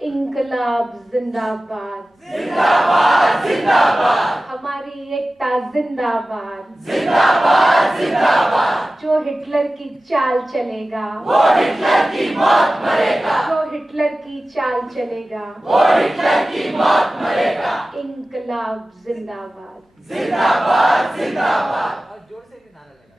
इंकलाब जिंदाबाद। जिंदाबाद जिंदाबाद। हमारी एकता जिंदाबाद। जिंदाबाद जिंदाबाद। जो हिटलर की चाल चलेगा। वो हिटलर की मौत मरेगा। जो हिटलर की चाल चलेगा। वो हिटलर की मौत मरेगा। इंकलाब जिंदाबाद। जिंदाबाद और ज़ोर से भी नारा लगा।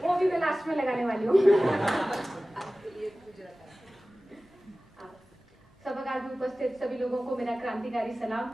वो भी मैं लास्ट में लगाने वाली हूँ। सभागार में उपस्थित सभी लोगों को मेरा क्रांतिकारी सलाम।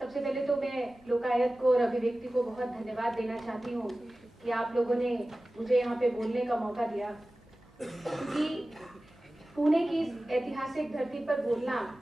सबसे पहले तो मैं लोकायत को और अभिव्यक्ति को बहुत धन्यवाद देना चाहती हूँ कि आप लोगों ने मुझे यहाँ पे बोलने का मौका दिया। क्योंकि पुणे की ऐतिहासिक धरती पर बोलना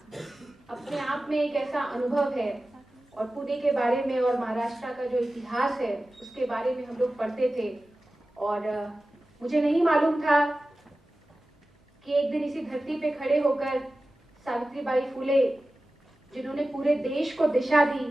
अपने आप में एक ऐसा अनुभव है और पुणे के बारे में और महाराष्ट्र का जो इतिहास है, उसके बारे में हम लोग पढ़ते थे। और, मुझे नहीं मालूम था कि एक दिन इसी धरती पे खड़े होकर सावित्रीबाई फुले, जिन्होंने पूरे देश को दिशा दी,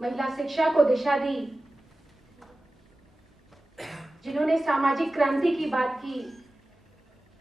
महिला शिक्षा को दिशा दी, जिन्होंने सामाजिक क्रांति की बात की,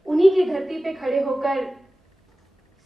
उन्हीं की धरती पे खड़े होकर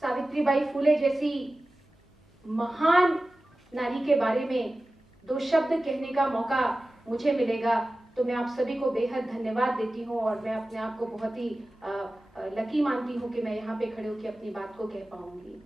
सावित्रीबाई फुले जैसी महान नारी के बारे में दो शब्द कहने का मौका मुझे मिलेगा। तो मैं आप सभी को बेहद धन्यवाद देती हूँ और मैं अपने आप को बहुत ही लकी मानती हूँ कि मैं यहाँ पे खड़े होकर अपनी बात को कह पाऊँगी।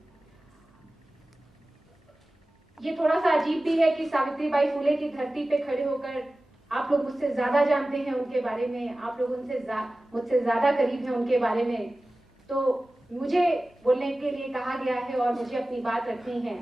ये थोड़ा सा अजीब भी है कि सावित्रीबाई फुले की धरती पे खड़े होकर आप लोग मुझसे ज़्यादा जानते हैं उनके बारे में, आप लोग उनसे मुझसे ज़्यादा करीब हैं उनके बारे में। तो मुझे बोलने के लिए कहा गया है और मुझे अपनी बात रखनी है।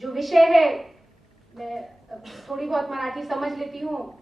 जो विषय है, मैं थोड़ी बहुत मराठी समझ लेती हूँ।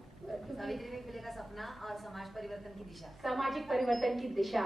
समाज परिवर्तन की दिशा। सामाजिक परिवर्तन की दिशा।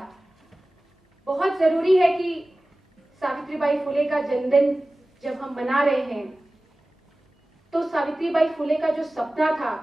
बहुत ज़रूरी है कि सावित्रीबाई फुले का जन्मदिन जब हम मना रहे हैं तो सावित्रीबाई फुले का जो सपना था,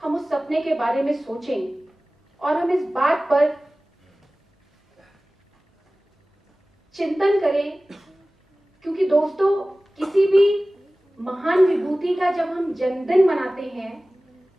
हम उस सपने के बारे में सोचें और हम इस बात पर चिंतन करें, क्योंकि दोस्तों, किसी भी महान विभूति का जब हम जन्मदिन मनाते हैं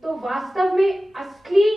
तो वास्तव में असली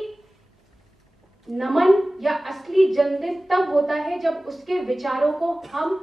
नमन या असली जन्मदिन तब होता है जब उसके विचारों को हम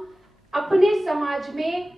अपने समाज में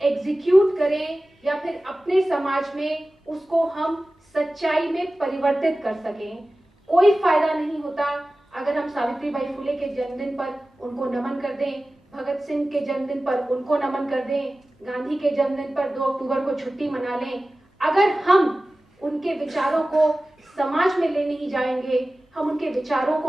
एग्जीक्यूट करें या फिर अपने समाज में उसको हम सच्चाई में परिवर्तित कर सकें। कोई फ़ायदा नहीं होता अगर हम सावित्रीबाई फुले के जन्मदिन पर उनको नमन कर दें, भगत सिंह के जन्मदिन पर उनको नमन कर दें, गांधी के जन्मदिन पर 2 अक्टूबर को छुट्टी मना लें। अगर हम उनके विचारों को समाज में ले नहीं जाएँगे, हम उनके विचारों को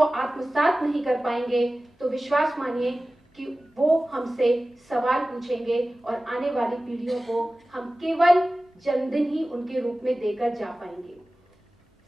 आत्मसात नहीं कर पाएँगे तो विश्वास मानिए कि वो हमसे सवाल पूछेंगे और आने वाली पीढ़ियों को हम केवल जन्मदिन ही उनके रूप में देकर जा पाएँगे।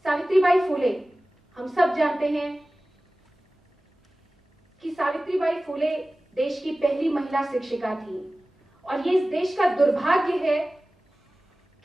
सावित्रीबाई फुले, हम सब जानते हैं कि सावित्रीबाई फुले देश की पहली महिला शिक्षिका थी। और ये इस देश का दुर्भाग्य है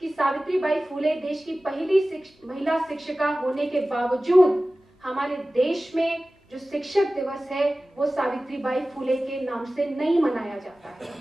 कि सावित्रीबाई फुले देश की पहली शिक्ष, महिला शिक्षिका होने के बावजूद हमारे देश में जो शिक्षक दिवस है वो सावित्रीबाई फुले के नाम से नहीं मनाया जाता है।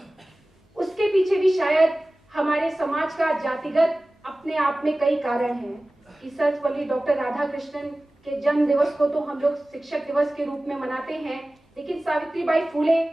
उसके पीछे भी शायद हमारे समाज का जातिगत अपने आप में कई कारण हैं। कि सर्वपल्ली डॉक्टर राधाकृष्णन के जन्म दिवस को तो हम लोग शिक्षक दिवस के रूप में मनाते हैं लेकिन सावित्रीबाई फुले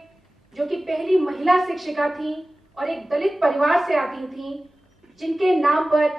जो कि पहली महिला शिक्षिका थी और एक दलित परिवार से आती थी जिनके नाम पर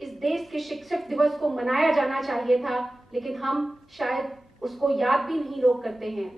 इस देश के शिक्षक दिवस को मनाया जाना चाहिए था, लेकिन हम शायद उसको याद भी नहीं लोग करते हैं।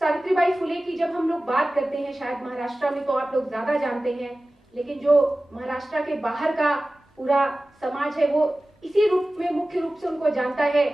सावित्रीबाई फुले की जब हम लोग बात करते हैं, शायद महाराष्ट्र में तो आप लोग ज़्यादा जानते हैं, लेकिन जो महाराष्ट्र के बाहर का पूरा समाज है, वो इसी रूप में मुख्य रूप से उनको जानता है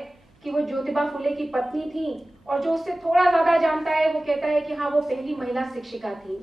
कि वो ज्योतिबा फुले की पत्नी थी और जो उससे थोड़ा ज़्यादा जानता है, वो कहता है कि हाँ वो पहली महिला शिक्षिका थी।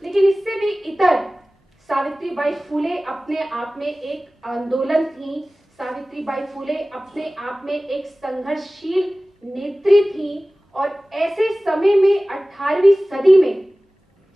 लेकिन इससे भी इतर सावित्रीबाई फुले अपने आप में एक आंदोलन थी। सावित्रीबाई फुले अपने आप में एक संघर्षशील नेत्री थी और ऐसे समय में 18वीं सदी में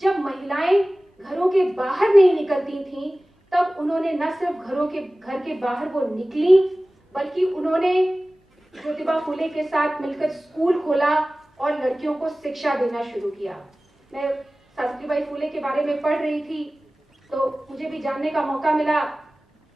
जब महिलाएँ घरों के बाहर नहीं निकलती थीं, तब उन्होंने न सिर्फ़ घरों के, घर के बाहर वो निकली, बल्कि उन्होंने ज्योतिबा फुले के साथ मिलकर स्कूल खोला और लड़कियों को शिक्षा देना शुरू किया। मैं सावित्रीबाई फुले के बारे में पढ़ रही थी। तो मुझे भी जानने का मौका मिला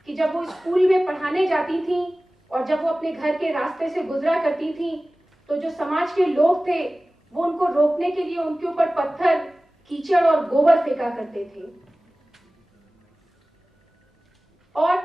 कि जब वो स्कूल में पढ़ाने जाती थी और जब वो अपने घर के रास्ते से गुजरा करती थी तो जो समाज के लोग थे, वो उनको रोकने के लिए उनके ऊपर पत्थर, कीचड़ और गोबर फेंका करते थे। और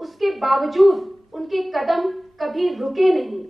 उसके बावजूद उनके कदम कभी रुके नहीं,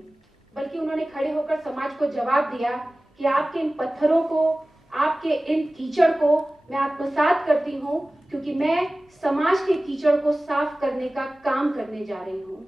बल्कि उन्होंने खड़े होकर समाज को जवाब दिया कि आपके इन पत्थरों को, आपके इन कीचड़ को मैं आत्मसात करती हूँ क्योंकि मैं समाज के कीचड़ को साफ़ करने का काम करने जा रही हूँ।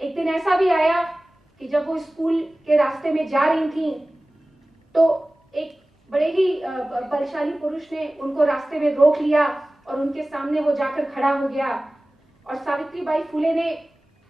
एक दिन ऐसा भी आया कि जब वो स्कूल के रास्ते में जा रही थी तो एक बड़े ही बलशाली पुरुष ने उनको रास्ते में रोक लिया और उनके सामने वो जाकर खड़ा हो गया। और सावित्री बाई फुले ने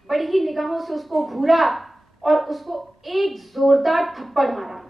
बड़ी ही निगाहों से उसको घूरा और उसको एक जोरदार थप्पड़ मारा।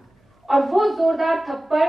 और वो जोरदार थप्पड़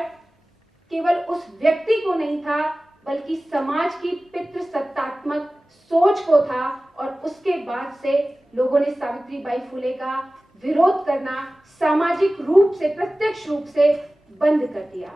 केवल उस व्यक्ति को नहीं था बल्कि समाज की पितृ सत्तात्मक सोच को था और उसके बाद से लोगों ने सावित्री बाई फुले का विरोध करना सामाजिक रूप से, प्रत्यक्ष रूप से बंद कर दिया।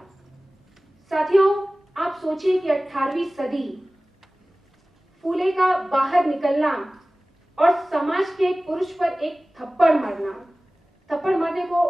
साथियों, आप सोचिए कि 18वीं सदी, फूले का बाहर निकलना और समाज के एक पुरुष पर एक थप्पड़ मारना। थप्पड़ मारने को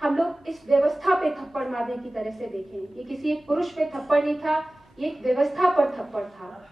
हम लोग इस व्यवस्था पे थप्पड़ मारने की तरह से देखें। ये किसी एक पुरुष पे थप्पड़ नहीं था एक व्यवस्था पर थप्पड़ था।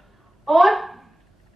और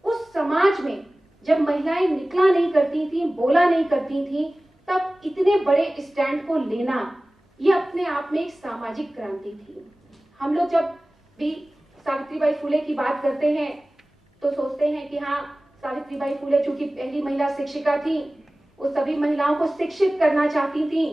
उस समाज में जब महिलाएँ निकला नहीं करती थी, बोला नहीं करती थी, तब इतने बड़े स्टैंड को लेना, ये अपने आप में एक सामाजिक क्रांति थी। हम लोग जब भी सावित्रीबाई फुले की बात करते हैं तो सोचते हैं कि हाँ सावित्रीबाई फुले चूँकि पहली महिला शिक्षिका थी, वो सभी महिलाओं को शिक्षित करना चाहती थी।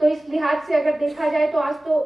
तो इस लिहाज से अगर देखा जाए तो आज तो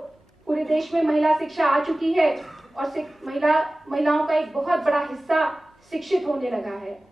पूरे देश में महिला शिक्षा आ चुकी है। और महिला, महिलाओं का एक बहुत बड़ा हिस्सा शिक्षित होने लगा है।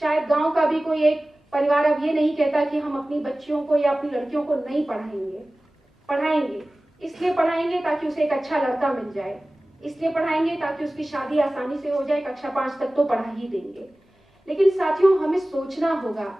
शायद गाँव का भी कोई एक परिवार अब ये नहीं कहता कि हम अपनी बच्चियों को या अपनी लड़कियों को नहीं पढ़ाएँगे। पढ़ाएँगे। इसलिए पढ़ाएँगे ताकि उसे एक अच्छा लड़का मिल जाए। इसलिए पढ़ाएँगे ताकि उसकी शादी आसानी से हो जाए, कक्षा पाँच तक तो पढ़ा ही देंगे। लेकिन साथियों, हमें सोचना होगा,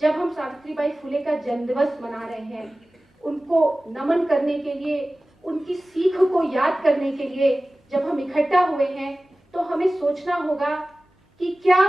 जब हम सावित्रीबाई फुले का जन्म दिवस मना रहे हैं, उनको नमन करने के लिए, उनकी सीख को याद करने के लिए जब हम इकट्ठा हुए हैं तो हमें सोचना होगा कि क्या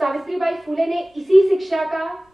सावित्रीबाई फुले ने इसी शिक्षा का,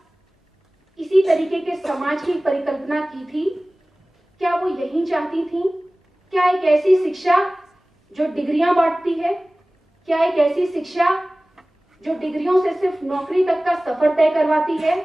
इसी तरीके के समाज की परिकल्पना की थी? क्या वो यही चाहती थी? क्या एक ऐसी शिक्षा जो डिग्रियाँ बांटती है? क्या एक ऐसी शिक्षा जो डिग्रियों से सिर्फ़ नौकरी तक का सफ़र तय करवाती है?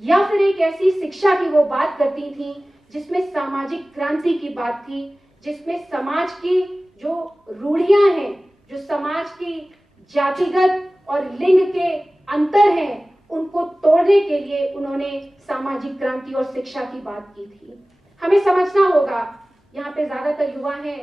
या फिर एक ऐसी शिक्षा की वो बात करती थी जिसमें सामाजिक क्रांति की बात थी जिसमें समाज की जो रूढ़ियाँ हैं, जो समाज की जातिगत और लिंग के अंतर हैं, उनको तोड़ने के लिए उन्होंने सामाजिक क्रांति और शिक्षा की बात की थी। हमें समझना होगा, यहाँ पे ज़्यादातर युवा हैं।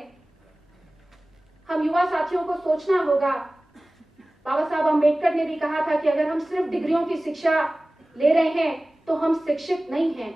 हम युवा साथियों को सोचना होगा। बाबा साहब अंबेडकर ने भी कहा था कि अगर हम सिर्फ़ डिग्रियों की शिक्षा ले रहे हैं तो हम शिक्षित नहीं हैं।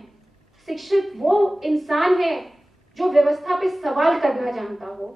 शिक्षित वो इंसान है जो व्यवस्था पे सवाल करना जानता हो,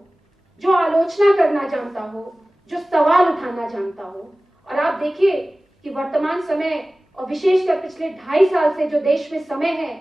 जो आलोचना करना जानता हो, जो सवाल उठाना जानता हो। और आप देखिए कि वर्तमान समय और विशेषकर पिछले ढाई साल से जो देश में समय है,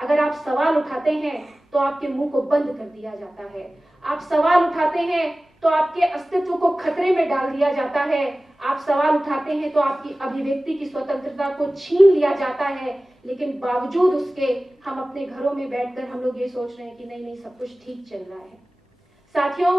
अगर आप सवाल उठाते हैं तो आपके मुँह को बंद कर दिया जाता है। आप सवाल उठाते हैं तो आपके अस्तित्व को खतरे में डाल दिया जाता है। आप सवाल उठाते हैं तो आपकी अभिव्यक्ति की स्वतंत्रता को छीन लिया जाता है। लेकिन बावजूद उसके हम अपने घरों में बैठकर हम लोग ये सोच रहे हैं कि नहीं नहीं, सब कुछ ठीक चल रहा है। साथियों,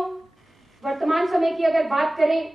वर्तमान समय की अगर बात करें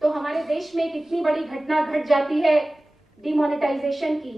तो हमारे देश में एक इतनी बड़ी घटना घट जाती है डिमोनेटाइजेशन की।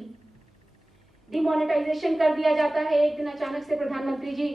डिमोनेटाइजेशन कर दिया जाता है। एक दिन अचानक से प्रधानमंत्री जी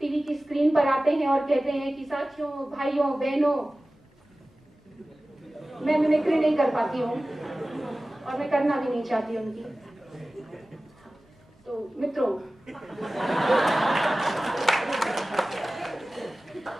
टीवी की स्क्रीन पर आते हैं और कहते हैं कि साथियों, भाइयों, बहनों, मैं मिमिक्री नहीं कर पाती हूँ? और मैं करना भी नहीं चाहती उनकी। मित्रों,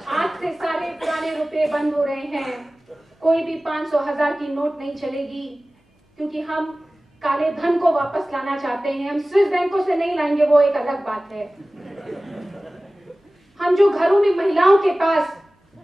आज से सारे पुराने रुपए बंद हो रहे हैं। कोई भी पाँच सौ, हज़ार की नोट नहीं चलेगी, क्योंकि हम काले धन को वापस लाना चाहते हैं। हम स्विस बैंकों से नहीं लाएँगे, वो एक अलग बात है। हम जो घरों में महिलाओं के पास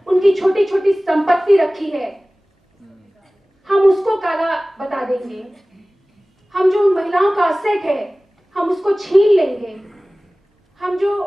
उनकी छोटी छोटी संपत्ति रखी है, हम उसको काला बता देंगे। हम जो उन महिलाओं का असेट है हम उसको छीन लेंगे। हम जो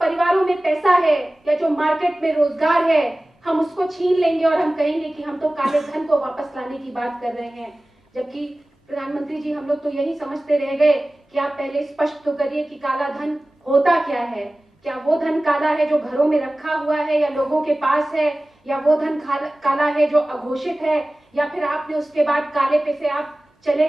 परिवारों में पैसा है या जो मार्केट में रोज़गार है, हम उसको छीन लेंगे और हम कहेंगे कि हम तो काले धन को वापस लाने की बात कर रहे हैं। जबकि प्रधानमंत्री जी, हम लोग तो यही समझते रह गए कि आप पहले स्पष्ट तो करिए कि काला धन होता क्या है। क्या वो धन काला है जो घरों में रखा हुआ है या लोगों के पास है, या वो धन काला है जो अघोषित है, या फिर आपने उसके बाद काले पे से आप चले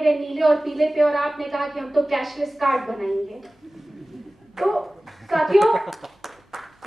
गए नीले और पीले पे और आपने कहा कि हम तो कैशलेस कार्ड बनाएँगे। तो साथियों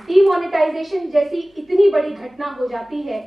डीमोनेटाइजेशन जैसी इतनी बड़ी घटना हो जाती है,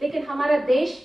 लेकिन हमारा देश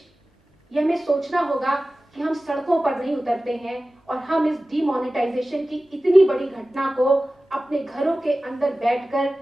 ये हमें सोचना होगा कि हम सड़कों पर नहीं उतरते हैं और हम इस डीमोनेटाइजेशन की इतनी बड़ी घटना को अपने घरों के अंदर बैठकर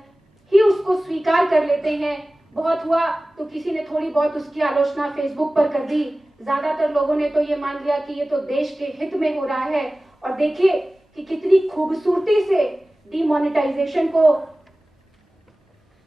ही उसको स्वीकार कर लेते हैं। बहुत हुआ तो किसी ने थोड़ी बहुत उसकी आलोचना फेसबुक पर कर दी ज़्यादातर लोगों ने तो ये मान लिया कि ये तो देश के हित में हो रहा है। और देखिए कि कितनी खूबसूरती से डीमोनेटाइजेशन को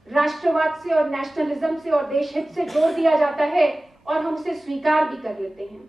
राष्ट्रवाद से और नेशनलिज्म से और देश हित से जोड़ दिया जाता है और हम उसे स्वीकार भी कर लेते हैं।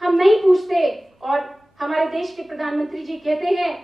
हम नहीं पूछते और हमारे देश के प्रधानमंत्री जी कहते हैं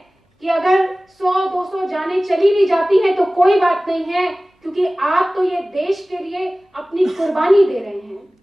कि अगर 100-200 जाने चली भी जाती हैं तो कोई बात नहीं है, क्योंकि आप तो ये देश के लिए अपनी कुर्बानी दे रहे हैं।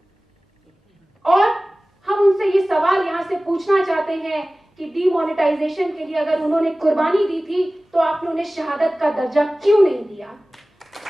और हम उनसे ये सवाल यहाँ से पूछना चाहते हैं कि डीमोनेटाइजेशन के लिए अगर उन्होंने कुर्बानी दी थी तो आपने उन्हें शहादत का दर्जा क्यों नहीं दिया?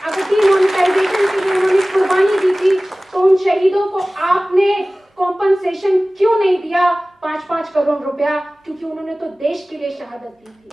अगर डीमोनेटाइजेशन के लिए उन्होंने कुर्बानी दी थी तो उन शहीदों को आपने कॉम्पनसेशन क्यों नहीं दिया? पाँच पाँच करोड़ रुपया, क्योंकि उन्होंने तो देश के लिए शहादत दी थी।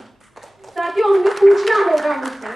साथियों हमें पूछना होगा उनसे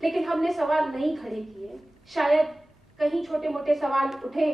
लेकिन हमने सवाल नहीं खड़े किए। शायद कहीं छोटे मोटे सवाल उठे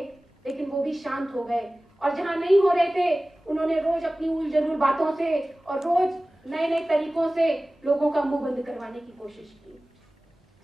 लेकिन वो भी शांत हो गए। और जहाँ नहीं हो रहे थे, उन्होंने रोज अपनी उलझुल बातों से और रोज नए नए तरीकों से लोगों का मुँह बंद करवाने की कोशिश की।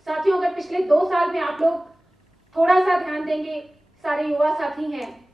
साथियों, अगर पिछले दो साल में आप लोग थोड़ा सा ध्यान देंगे, सारे युवा साथी हैं।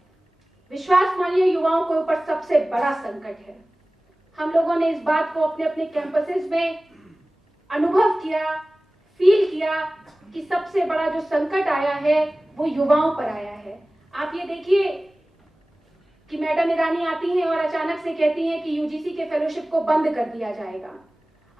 विश्वास मानिए, युवाओं के ऊपर सबसे बड़ा संकट है। हम लोगों ने इस बात को अपने अपने कैंपसेस में अनुभव किया फील किया कि सबसे बड़ा जो संकट आया है, वो युवाओं पर आया है। आप ये देखिए कि मैडम ईरानी आती हैं और अचानक से कहती हैं कि यूजीसी के फेलोशिप को बंद कर दिया जाएगा।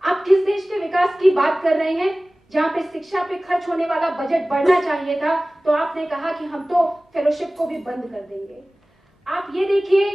आप किस देश के विकास की बात कर रहे हैं, जहाँ पे शिक्षा पे खर्च होने वाला बजट बढ़ना चाहिए था तो आपने कहा कि हम तो फेलोशिप को भी बंद कर देंगे। आप ये देखिए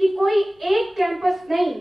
कि कोई एक कैंपस नहीं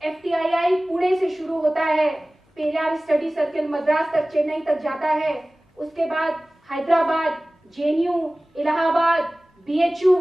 एफटीआईआई पुणे से शुरू होता है, पेरियार स्टडी सर्किल मद्रास तक, चेन्नई तक जाता है, उसके बाद हैदराबाद जेएनयू, इलाहाबाद, बीएचयू,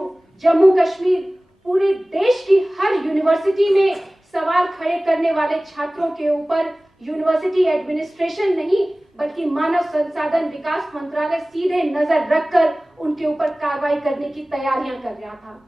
जम्मू कश्मीर, पूरे देश की हर यूनिवर्सिटी में सवाल खड़े करने वाले छात्रों के ऊपर यूनिवर्सिटी एडमिनिस्ट्रेशन नहीं, बल्कि मानव संसाधन विकास मंत्रालय सीधे नज़र रखकर उनके ऊपर कार्रवाई करने की तैयारियाँ कर रहा था।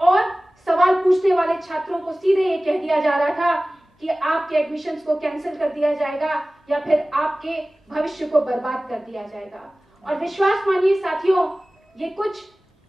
और सवाल पूछने वाले छात्रों को सीधे ये कह दिया जा रहा था कि आपके एडमिशंस को कैंसिल कर दिया जाएगा या फिर आपके भविष्य को बर्बाद कर दिया जाएगा। और विश्वास मानिए साथियों, ये कुछ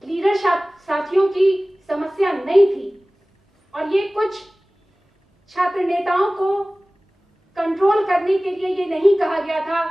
लीडर साथियों की समस्या नहीं थी। और ये कुछ छात्र नेताओं को कंट्रोल करने के लिए ये नहीं कहा गया था,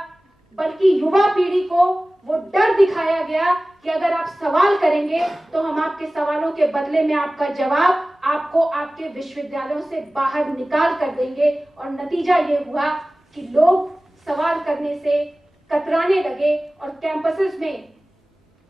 बल्कि युवा पीढ़ी को वो डर दिखाया गया कि अगर आप सवाल करेंगे तो हम आपके सवालों के बदले में आपका जवाब आपको आपके विश्वविद्यालयों से बाहर निकाल कर देंगे। और नतीजा ये हुआ कि लोग सवाल करने से कतराने लगे और कैंपसेस में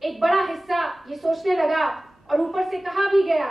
एक बड़ा हिस्सा ये सोचने लगा और ऊपर से कहा भी गया,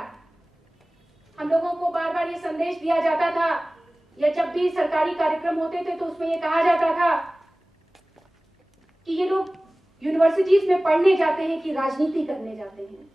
हम लोगों को बार बार ये संदेश दिया जाता था या जब भी सरकारी कार्यक्रम होते थे तो उसमें ये कहा जाता था कि ये लोग यूनिवर्सिटीज में पढ़ने जाते हैं कि राजनीति करने जाते हैं।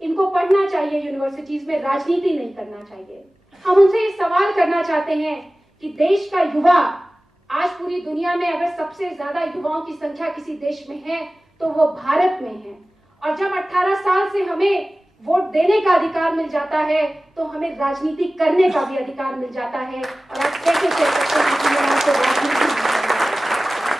इनको पढ़ना चाहिए यूनिवर्सिटीज में राजनीति नहीं करना चाहिए। हम उनसे ये सवाल करना चाहते हैं कि देश का युवा आज पूरी दुनिया में अगर सबसे ज़्यादा युवाओं की संख्या किसी देश में है तो वो भारत में है। और जब 18 साल से हमें वोट देने का अधिकार मिल जाता है तो हमें राजनीति करने का भी अधिकार मिल जाता है। और आप कैसे कह सकते हैं कि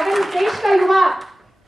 अगर इस देश का युवा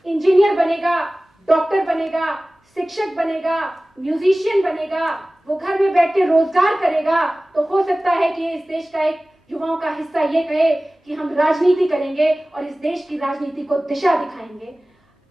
इंजीनियर बनेगा, डॉक्टर बनेगा, शिक्षक बनेगा, म्यूजिशियन बनेगा, वो घर में बैठ के रोज़गार करेगा तो हो सकता है कि इस देश का एक युवाओं का हिस्सा ये कहे कि हम राजनीति करेंगे और इस देश की राजनीति को दिशा दिखाएँगे।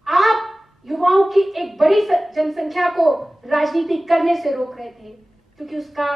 आप युवाओं की एक बड़ी जनसंख्या को राजनीति करने से रोक रहे थे, क्योंकि उसका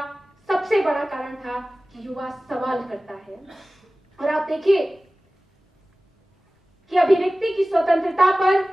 सबसे बड़ा कारण था कि युवा सवाल करता है। और आप देखिए कि अभिव्यक्ति की स्वतंत्रता पर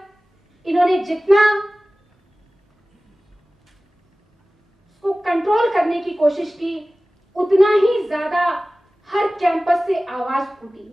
इन्होंने जितना को कंट्रोल करने की कोशिश की, उतना ही ज़्यादा हर कैंपस से आवाज़ फूटी।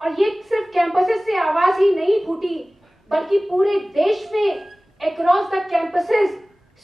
और ये सिर्फ़ कैंपसेस से आवाज़ ही नहीं फूटी, बल्कि पूरे देश में across the campuses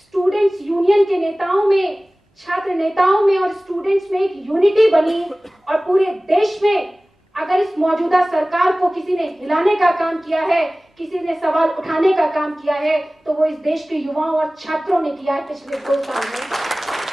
students union के नेताओं में, छात्र नेताओं में और स्टूडेंट्स में एक यूनिटी बनी। और पूरे देश में, अगर इस मौजूदा सरकार को किसी ने हिलाने का काम किया है, किसी ने सवाल उठाने का काम किया है तो वो इस देश के युवाओं और छात्रों ने किया है पिछले दो साल में।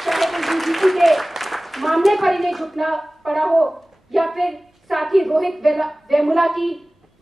चाहे वो यूजीसी के मामले पर इन्हें झुकना पड़ा हो, या फिर साथी रोहित वेमुला की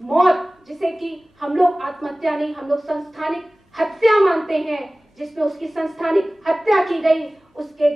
मौत, जिसे कि हम लोग आत्महत्या नहीं, हम लोग संस्थानिक हत्या मानते हैं, जिसमें उसकी संस्थानिक हत्या की गई, उसके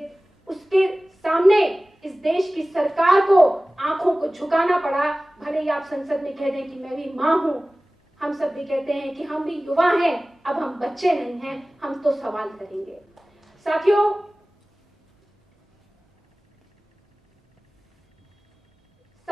उसके सामने इस देश की सरकार को आँखों को झुकाना पड़ा। भले ही आप संसद में कह दें कि मैं भी माँ हूँ, हम सब भी कहते हैं कि हम भी युवा हैं, अब हम बच्चे नहीं हैं, हम तो सवाल करेंगे। साथियों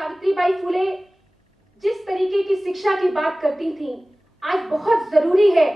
सावित्रीबाई फुले जिस तरीके की शिक्षा की बात करती थी, आज बहुत ज़रूरी है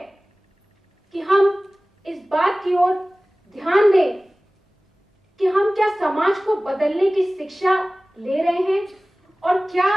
कि हम इस बात की ओर ध्यान दें कि हम क्या समाज को बदलने की शिक्षा ले रहे हैं और क्या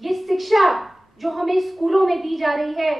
ये शिक्षा जो हमें स्कूलों में दी जा रही है,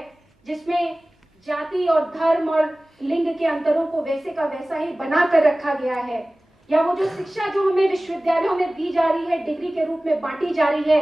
जिसमें जाति और धर्म और लिंग के अंतरों को वैसे का वैसा ही बना कर रखा गया है या वो जो शिक्षा जो हमें विश्वविद्यालयों में दी जा रही है, डिग्री के रूप में बांटी जा रही है,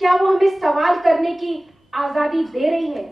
क्या वो हमें सवाल करने की आज़ादी दे रही है?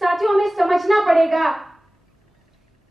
साथियों, हमें समझना पड़ेगा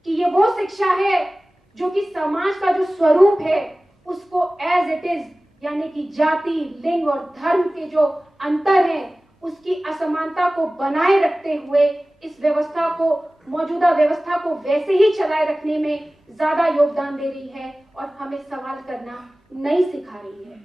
कि ये वो शिक्षा है जो कि समाज का जो स्वरूप है, उसको एज इट इज़ यानी कि जाति, लिंग और धर्म के जो अंतर हैं, उसकी असमानता को बनाए रखते हुए इस व्यवस्था को, मौजूदा व्यवस्था को वैसे ही चलाए रखने में ज़्यादा योगदान दे रही है और हमें सवाल करना नहीं सिखा रही है।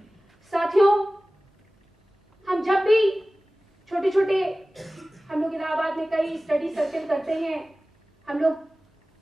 साथियों, हम जब भी छोटे छोटे हम लोग इलाहाबाद में कई स्टडी सर्कल करते हैं, हम लोग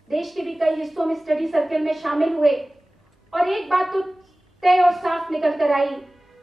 देश के भी कई हिस्सों में स्टडी सर्कल में शामिल हुए और एक बात तो तय और साफ़ निकल कर आई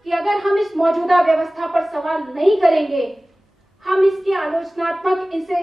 कि अगर हम इस मौजूदा व्यवस्था पर सवाल नहीं करेंगे, हम इसकी आलोचनात्मक इनसे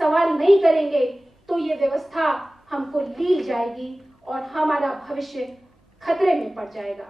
सवाल नहीं करेंगे तो ये व्यवस्था हमको लील जाएगी और हमारा भविष्य खतरे में पड़ जाएगा।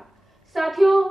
साथियों,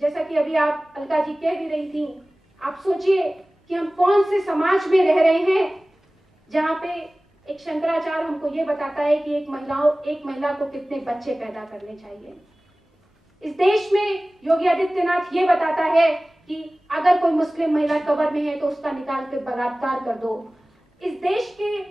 जैसा कि अभी आप अलका जी कह भी रही थी, आप सोचिए कि हम कौन से समाज में रह रहे हैं, जहाँ पे एक शंकराचार्य हमको ये बताता है कि एक महिलाओं, एक महिला को कितने बच्चे पैदा करने चाहिए। इस देश में योगी आदित्यनाथ ये बताता है कि अगर कोई मुस्लिम महिला कबर में है तो उसका निकाल कर बलात्कार कर दो। इस देश के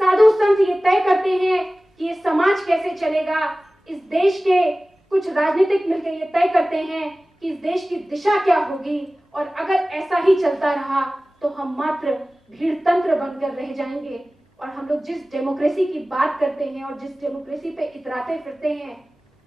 साधु संत ये तय करते हैं कि ये समाज कैसे चलेगा। इस देश के कुछ राजनीतिक मिलकर ये तय करते हैं कि इस देश की दिशा क्या होगी। और अगर ऐसा ही चलता रहा तो हम मात्र भीड़ तंत्र बनकर रह जाएँगे। और हम लोग जिस डेमोक्रेसी की बात करते हैं और जिस डेमोक्रेसी पे इतराते फिरते हैं,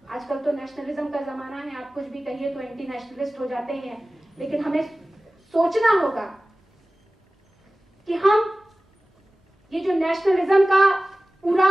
आजकल तो नेशनलिज्म का जमाना है, आप कुछ भी कहिए तो एंटी नेशनलिस्ट हो जाते हैं। लेकिन हमें सोचना होगा कि हम ये जो नेशनलिज्म का पूरा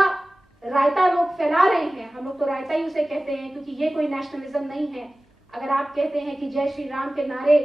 रायता लोग फैला रहे हैं, हम लोग तो रायता ही उसे कहते हैं क्योंकि ये कोई नेशनलिज्म नहीं है। अगर आप कहते हैं कि जय श्री राम के नारे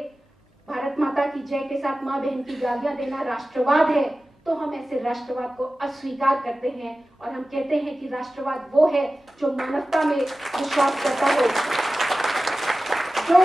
भारत माता की जय के साथ माँ बहन की गालियाँ देना राष्ट्रवाद है तो हम ऐसे राष्ट्रवाद को अस्वीकार करते हैं और हम कहते हैं कि राष्ट्रवाद वो है जो मानवता में विश्वास करता हो। जो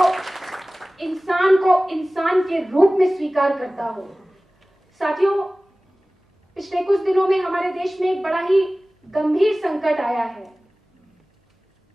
इंसान को इंसान के रूप में स्वीकार करता हो। साथियों पिछले कुछ दिनों में हमारे देश में एक बड़ा ही गंभीर संकट आया है,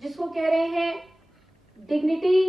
जिसको कह रहे हैं डिग्निटी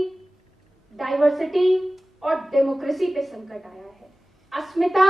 डाइवर्सिटी और डेमोक्रेसी पे संकट आया है। अस्मिता,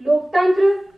लोकतंत्र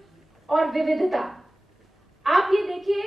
और विविधता। आप ये देखिए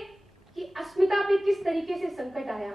कि अस्मिता पे किस तरीके से संकट आया,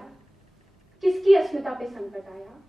किसकी अस्मिता पे संकट आया।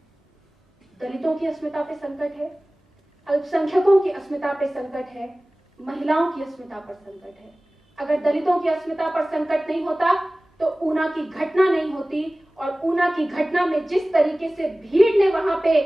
दलितों की अस्मिता पे संकट है, अल्पसंख्यकों की अस्मिता पे संकट है महिलाओं की अस्मिता पर संकट है। अगर दलितों की अस्मिता पर संकट नहीं होता तो ऊना की घटना नहीं होती और ऊना की घटना में जिस तरीके से भीड़ ने वहाँ पे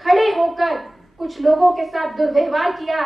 खड़े होकर कुछ लोगों के साथ दुर्व्यवहार किया,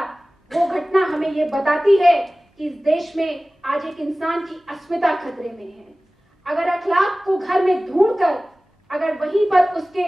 वो घटना हमें ये बताती है कि इस देश में आज एक इंसान की अस्मिता खतरे में है। अगर अखलाक को घर में ढूंढ कर अगर वहीं पर उसके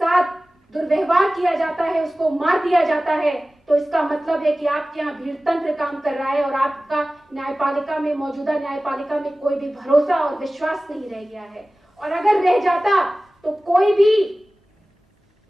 साथ दुर्व्यवहार किया जाता है, उसको मार दिया जाता है तो इसका मतलब है कि आपके यहाँ भीड़ तंत्र काम कर रहा है और आपका न्यायपालिका में, मौजूदा न्यायपालिका में कोई भी भरोसा और विश्वास नहीं रह गया है। और अगर रह जाता तो कोई भी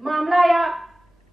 मामला या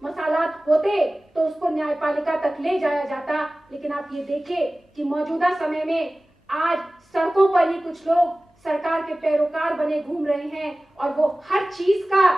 मसालात होते तो उसको न्यायपालिका तक ले जाया जाता। लेकिन आप ये देखिए कि मौजूदा समय में आज सड़कों पर ही कुछ लोग सरकार के पैरोकार बने घूम रहे हैं और वो हर चीज़ का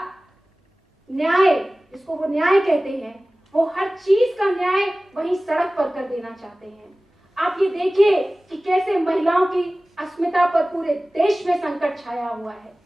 न्याय जिसको वो न्याय कहते हैं। वो हर चीज़ का न्याय वहीं सड़क पर कर देना चाहते हैं। आप ये देखिए कि कैसे महिलाओं की अस्मिता पर पूरे देश में संकट छाया हुआ है।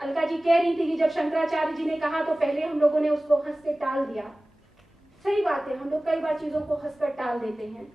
अलका जी कह रही थी कि जब शंकराचार्य जी ने कहा तो पहले हम लोगों ने उसको हंस के टाल दिया। सही बात है, हम लोग कई बार चीज़ों को हंसकर टाल देते हैं।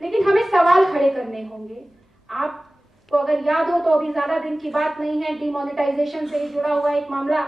लेकिन हमें सवाल खड़े करने होंगे। आपको अगर याद हो तो अभी ज़्यादा दिन की बात नहीं है। डिमोनेटाइजेशन से ही जुड़ा हुआ एक मामला।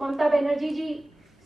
ममता बनर्जी जी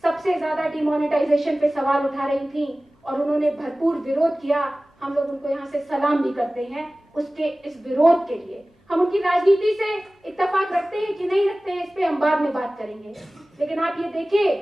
सबसे ज़्यादा डिमोनेटाइजेशन पे सवाल उठा रही थी और उन्होंने भरपूर विरोध किया। हम लोग उनको यहाँ से सलाम भी करते हैं उसके, इस विरोध के लिए। हम उनकी राजनीति से इत्तेफाक रखते हैं कि नहीं रखते हैं, इस पे हम बाद में बात करेंगे। लेकिन आप ये देखिए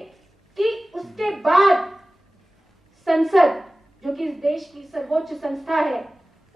कि उसके बाद संसद, जो कि इस देश की सर्वोच्च संस्था है,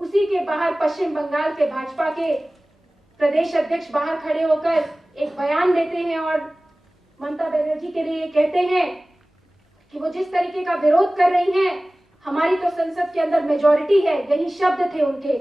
उसी के बाहर पश्चिम बंगाल के भाजपा के प्रदेश अध्यक्ष बाहर खड़े होकर एक बयान देते हैं और ममता बनर्जी के लिए कहते हैं कि वो जिस तरीके का विरोध कर रही हैं, हमारी तो संसद के अंदर मेजोरिटी है, यही शब्द थे उनके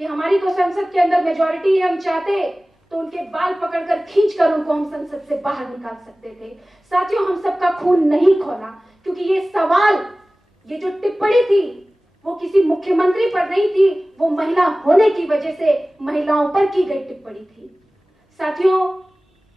कि हमारी तो संसद के अंदर मेजोरिटी है, हम चाहते तो उनके बाल पकड़कर खींचकर उनको हम संसद से बाहर निकाल सकते थे। साथियों, हम सबका खून नहीं खोला, क्योंकि ये सवाल, ये जो टिप्पणी थी, वो किसी मुख्यमंत्री पर नहीं थी, वो महिला होने की वजह से महिलाओं पर की गई टिप्पणी थी। साथियों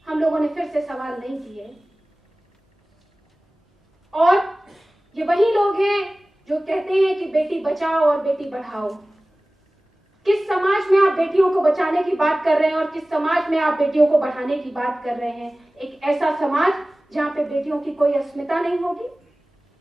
हम लोगों ने फिर से सवाल नहीं किए। और ये वही लोग हैं जो कहते हैं कि बेटी बचाओ और बेटी बढ़ाओ किस समाज में आप बेटियों को बचाने की बात कर रहे हैं और किस समाज में आप बेटियों को बढ़ाने की बात कर रहे हैं? एक ऐसा समाज जहाँ पे बेटियों की कोई अस्मिता नहीं होगी।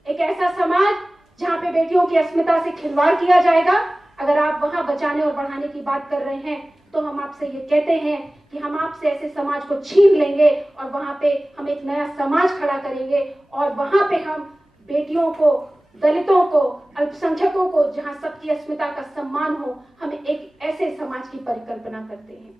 एक ऐसा समाज जहाँ पे बेटियों की अस्मिता से खिलवाड़ किया जाएगा। अगर आप वहाँ बचाने और बढ़ाने की बात कर रहे हैं तो हम आपसे ये कहते हैं कि हम आपसे ऐसे समाज को छीन लेंगे और वहाँ पे हम एक नया समाज खड़ा करेंगे और वहाँ पे हम बेटियों को, दलितों को, अल्पसंख्यकों को, जहाँ सबकी अस्मिता का सम्मान हो, हम एक ऐसे समाज की परिकल्पना करते हैं।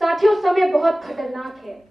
साथियों, समय बहुत खतरनाक है।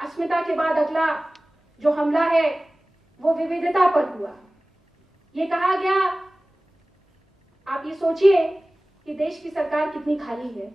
अस्मिता के बाद अगला जो हमला है, वो विविधता पर हुआ। ये कहा गया, आप ये सोचिए कि देश की सरकार कितनी खाली है।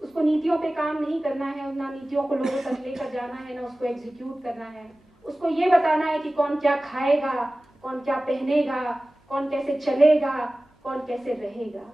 उसको नीतियों पे काम नहीं करना है ना नीतियों को लोगों तक लेकर जाना है, ना उसको एग्जीक्यूट करना है। उसको ये बताना है कि कौन क्या खाएगा, कौन क्या पहनेगा, कौन कैसे चलेगा, कौन कैसे रहेगा।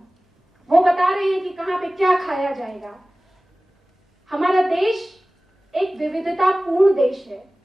वो बता रहे हैं कि कहाँ पे क्या खाया जाएगा। हमारा देश एक विविधता पूर्ण देश है।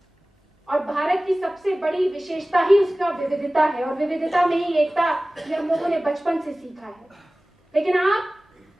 और भारत की सबसे बड़ी विशेषता ही उसका विविधता है और विविधता में ही एकता ये हम लोगों ने बचपन से सीखा है। लेकिन आप,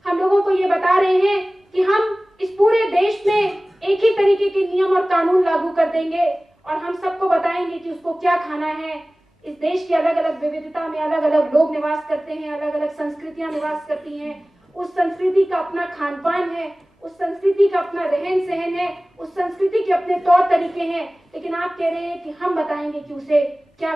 हम लोगों को ये बता रहे हैं कि हम इस पूरे देश में एक ही तरीके के नियम और कानून लागू कर देंगे और हम सबको बताएँगे कि उसको क्या खाना है। इस देश की अलग अलग विविधता में अलग अलग लोग निवास करते हैं अलग अलग संस्कृतियाँ निवास करती हैं। उस संस्कृति का अपना खान पान है। उस संस्कृति का अपना रहन सहन है, उस संस्कृति के अपने तौर तरीके हैं, लेकिन आप कह रहे हैं कि हम बताएँगे कि उसे क्या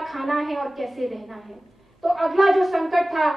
खाना है और कैसे रहना है। तो अगला जो संकट था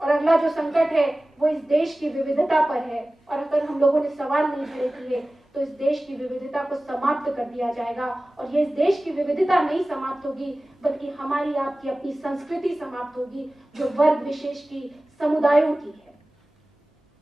और अगला जो संकट है, वो इस देश की विविधता पर है। और अगर हम लोगों ने सवाल नहीं खड़े किए तो इस देश की विविधता को समाप्त कर दिया जाएगा। और ये इस देश की विविधता नहीं समाप्त होगी, बल्कि हमारी आपकी अपनी संस्कृति समाप्त होगी, जो वर्ग विशेष की समुदायों की है।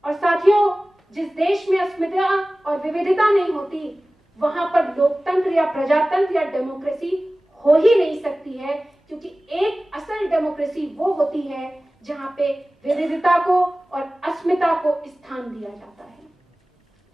और साथियों जिस देश में अस्मिता और विविधता नहीं होती, वहाँ पर लोकतंत्र या प्रजातंत्र या डेमोक्रेसी हो ही नहीं सकती है, क्योंकि एक असल डेमोक्रेसी वो होती है जहाँ पे विविधता को और अस्मिता को स्थान दिया जाता है।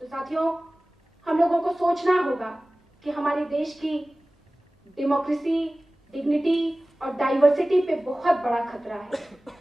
तो साथियों, हम लोगों को सोचना होगा कि हमारे देश की डेमोक्रेसी, डिग्निटी और डाइवर्सिटी पे बहुत बड़ा खतरा है।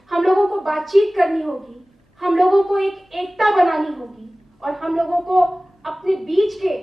हम लोगों को बातचीत करनी होगी हम लोगों को एक एकता बनानी होगी और हम लोगों को अपने बीच के,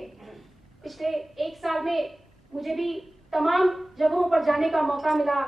पिछले एक साल में मुझे भी तमाम जगहों पर जाने का मौका मिला।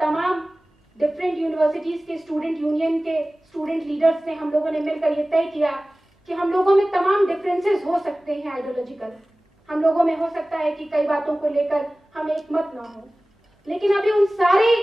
तमाम डिफरेंट यूनिवर्सिटीज के स्टूडेंट यूनियन के स्टूडेंट लीडर्स ने हम लोगों ने मिलकर ये तय किया कि हम लोगों में तमाम डिफरेंसेस हो सकते हैं आइडियोलॉजिकल हम लोगों में हो सकता है कि कई बातों को लेकर हम एक मत ना हो। लेकिन अभी उन सारे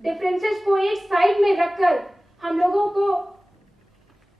डिफरेंसेस को एक साइड में रखकर हम लोगों को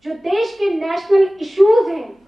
जो देश के नेशनल इश्यूज़ हैं,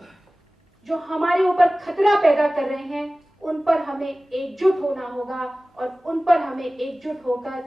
जो हमारे ऊपर खतरा पैदा कर रहे हैं, उन पर हमें एकजुट होना होगा और उन पर हमें एकजुट होकर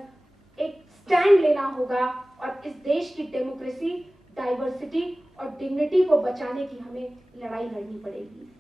एक स्टैंड लेना होगा और इस देश की डेमोक्रेसी डाइवर्सिटी और डिग्निटी को बचाने की हमें लड़ाई लड़नी पड़ेगी।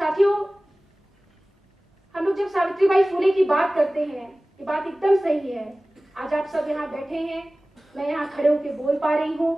साथियों, हम लोग जब सावित्रीबाई फुले की बात करते हैं, ये बात एकदम सही है। आज आप सब यहाँ बैठे हैं, मैं यहाँ खड़े होकर बोल पा रही हूँ।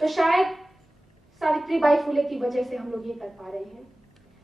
तो शायद सावित्रीबाई फुले की वजह से हम लोग ये कर पा रहे हैं।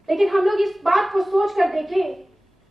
लेकिन हम लोग इस बात को सोच कर देखें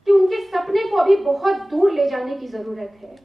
कि उनके सपने को अभी बहुत दूर ले जाने की ज़रूरत है।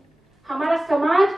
हमारा समाज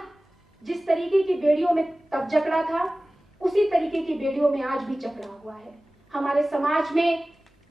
जिस तरीके की बेड़ियों में तब जकड़ा था, उसी तरीके की बेड़ियों में आज भी जकड़ा हुआ है। हमारे समाज में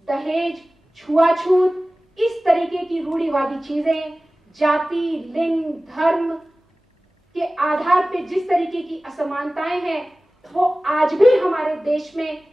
दहेज, छुआछूत, इस तरीके की रूढ़िवादी चीज़ें, जाति, लिंग, धर्म के आधार पर जिस तरीके की असमानताएँ हैं वो आज भी हमारे देश में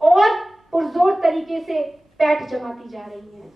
और पुरजोर तरीके से पैठ जमाती जा रही है।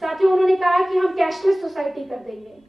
साथियों, उन्होंने कहा कि हम कैशलेस सोसाइटी कर देंगे।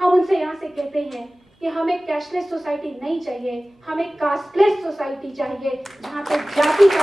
हम उनसे यहाँ से कहते हैं कि हमें कैशलेस सोसाइटी नहीं चाहिए, हमें कास्टलेस सोसाइटी चाहिए, जहाँ पे जाति का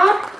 आप,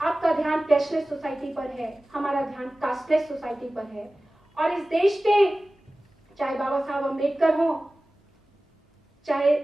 आपका ध्यान कैशलेस सोसाइटी पर है, हमारा ध्यान कास्टलेस सोसाइटी पर है। और इस देश के चाहे बाबा साहब अंबेडकर हो चाहे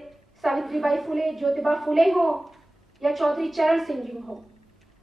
सावित्रीबाई फुले, ज्योतिबा फुले हो या चौधरी चरण सिंह जी हो,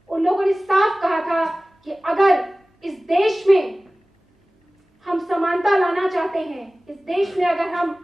उन लोगों ने साफ़ कहा था कि अगर इस देश में हम समानता लाना चाहते हैं, इस देश में अगर हम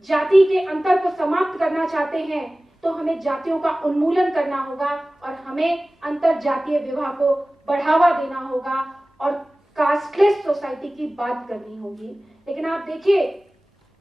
जाति के अंतर को समाप्त करना चाहते हैं तो हमें जातियों का उन्मूलन करना होगा और हमें अंतर जातीय विवाह को बढ़ावा देना होगा और कास्टलेस सोसाइटी की बात करनी होगी। लेकिन आप देखिए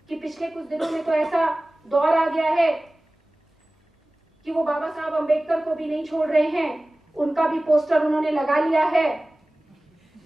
कि पिछले कुछ दिनों में तो ऐसा दौर आ गया है कि वो बाबा साहब अंबेडकर को भी नहीं छोड़ रहे हैं। उनका भी पोस्टर उन्होंने लगा लिया है।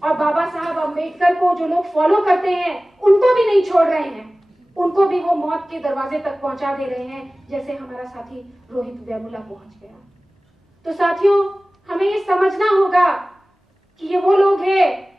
और बाबा साहब अंबेडकर को जो लोग फॉलो करते हैं, उनको भी नहीं छोड़ रहे हैं। उनको भी वो मौत के दरवाजे तक पहुँचा दे रहे हैं, जैसे हमारा साथी रोहित वेमुला पहुँच गया। तो साथियों, हमें ये समझना होगा कि ये वो लोग हैं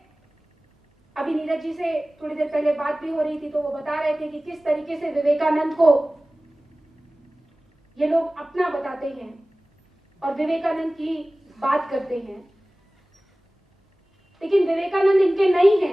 अभी नीरज जी से थोड़ी देर पहले बात भी हो रही थी तो वो बता रहे थे कि किस तरीके से विवेकानंद को ये लोग अपना बताते हैं और विवेकानंद की बात करते हैं। लेकिन विवेकानंद इनके नहीं है।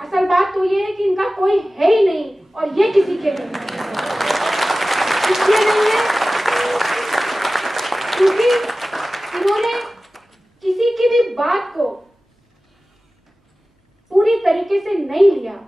असल बात तो ये है कि इनका कोई है ही नहीं और ये किसी के नहीं इसलिए नहीं है क्योंकि इन्होंने किसी की भी बात को तरीके से नहीं लिया।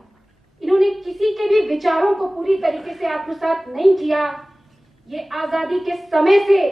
इन्होंने किसी के भी विचारों को पूरी तरीके से आत्मसात नहीं किया। ये आज़ादी के समय से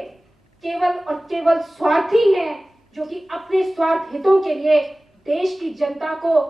केवल और केवल स्वार्थी हैं, जो कि अपने स्वार्थ हितों के लिए देश की जनता को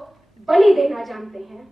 बलि देना जानते हैं।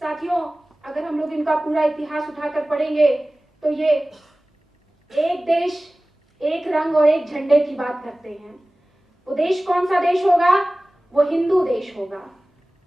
साथियों, अगर हम लोग इनका पूरा इतिहास उठाकर पढ़ेंगे तो ये एक देश, एक रंग और एक झंडे की बात करते हैं। वो देश कौन सा देश होगा? वो हिंदू देश होगा।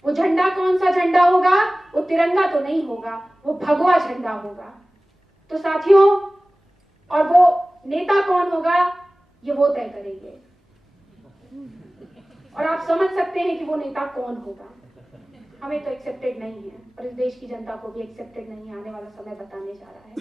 वो झंडा कौन सा झंडा होगा? वो तिरंगा तो नहीं होगा, वो भगवा झंडा होगा। तो साथियों, और वो नेता कौन होगा? ये वो तय करेंगे। और आप समझ सकते हैं कि वो नेता कौन होगा। हमें तो एक्सेप्टेड नहीं है, और इस देश की जनता को भी एक्सेप्टेड नहीं आने वाला समय बताने जा रहा है।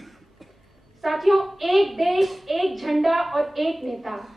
साथियों, एक देश, एक झंडा और एक नेता,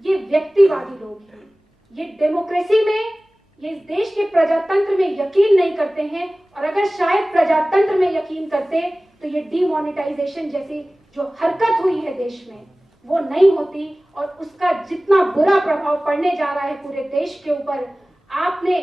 ये व्यक्तिवादी लोग हैं। ये डेमोक्रेसी में ये इस देश के प्रजातंत्र में यकीन नहीं करते हैं, और अगर शायद प्रजातंत्र में यकीन करते तो ये डीमोनेटाइजेशन जैसी जो हरकत हुई है देश में, वो नहीं होती, और उसका जितना बुरा प्रभाव पड़ने जा रहा है पूरे देश के ऊपर, आपने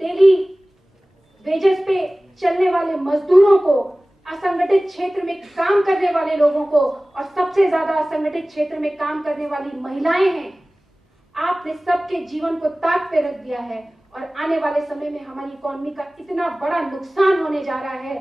डेली वेजेस पे चलने वाले मजदूरों को, असंगठित क्षेत्र में काम करने वाले लोगों को, और सबसे ज़्यादा असंगठित क्षेत्र में काम करने वाली महिलाएँ हैं आपने सबके जीवन को ताक पे रख दिया है और आने वाले समय में हमारी इकोनॉमी का इतना बड़ा नुकसान होने जा रहा है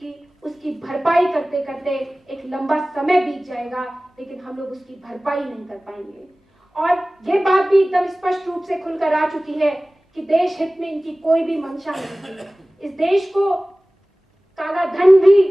कि उसकी भरपाई करते करते एक लंबा समय बीत जाएगा, लेकिन हम लोग उसकी भरपाई नहीं कर पाएँगे। और ये बात भी एकदम स्पष्ट रूप से खुलकर आ चुकी है कि देश हित में इनकी कोई भी मंशा नहीं थी इस देश को काला धन भी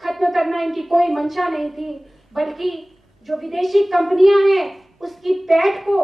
खत्म करना इनकी कोई मंशा नहीं थी, बल्कि जो विदेशी कंपनियाँ हैं उसकी पैठ को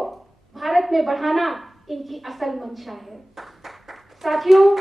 भारत में बढ़ाना इनकी असल मंशा है। साथियों,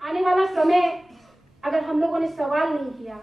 आने वाला समय अगर हम लोगों ने सवाल नहीं किया,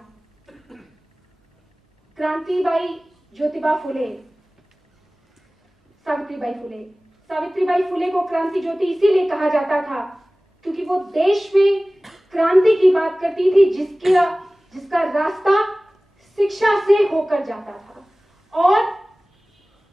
क्रांतिबाई ज्योतिबा फुले, सावित्रीबाई फुले सावित्रीबाई फुले को क्रांति ज्योति इसीलिए कहा जाता था क्योंकि वो देश में क्रांति की बात करती थी जिसकी, जिसका रास्ता शिक्षा से होकर जाता था। और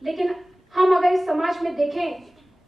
लेकिन हम अगर इस समाज में देखें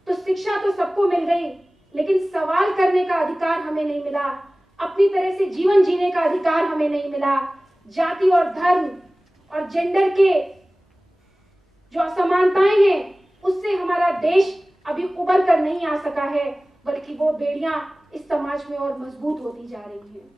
तो शिक्षा तो सबको मिल गई, लेकिन सवाल करने का अधिकार हमें नहीं मिला। अपनी तरह से जीवन जीने का अधिकार हमें नहीं मिला। जाति और धर्म और जेंडर के जो असमानताएँ हैं, उससे हमारा देश अभी उबर कर नहीं आ सका है, बल्कि वो बेड़ियाँ इस समाज में और मज़बूत होती जा रही हैं।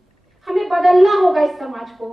हमें बदलना होगा इस समाज को।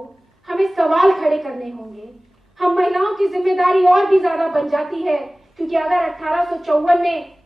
हमें सवाल खड़े करने होंगे। हम महिलाओं की ज़िम्मेदारी और भी ज़्यादा बन जाती है, क्योंकि अगर अठारह में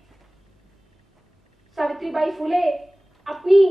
सावित्रीबाई फुले अपनी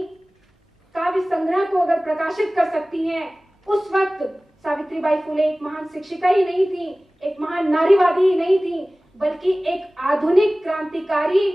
काव्य संग्रह को अगर प्रकाशित कर सकती हैं, उस वक्त सावित्रीबाई फुले एक महान शिक्षिका ही नहीं थी, एक महान नारीवादी ही नहीं थी, बल्कि एक आधुनिक क्रांतिकारी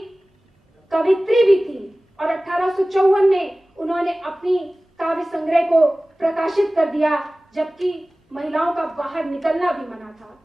कवित्री भी थी। और अठारह में उन्होंने अपनी काव्य संग्रह को प्रकाशित कर दिया। जबकि महिलाओं का बाहर निकलना भी मना था।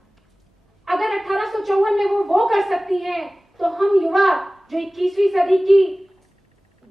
अगर अठारह में वो वो कर सकती हैं तो हम युवा जो 21वीं सदी की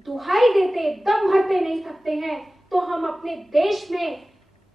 दुहाई देते, दम भरते नहीं सकते हैं तो हम अपने देश में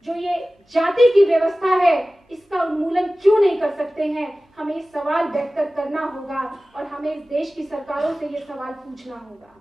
जो ये जाति की व्यवस्था है, इसका उन्मूलन क्यों नहीं कर सकते हैं? हमें सवाल बेहतर करना होगा और हमें देश की सरकारों से ये सवाल पूछना होगा।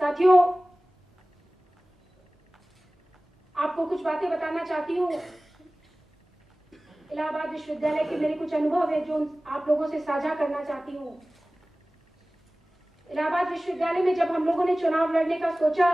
साथियों आपको कुछ बातें बताना चाहती हूँ। इलाहाबाद विश्वविद्यालय के मेरे कुछ अनुभव है जो आप लोगों से साझा करना चाहती हूँ। इलाहाबाद विश्वविद्यालय में जब हम लोगों ने चुनाव लड़ने का सोचा,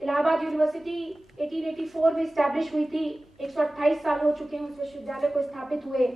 इलाहाबाद यूनिवर्सिटी 1884 में स्टैब्लिश हुई थी। 128 साल हो चुके हैं उस विश्वविद्यालय को स्थापित हुए।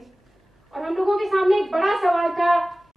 और हम लोगों के सामने एक बड़ा सवाल था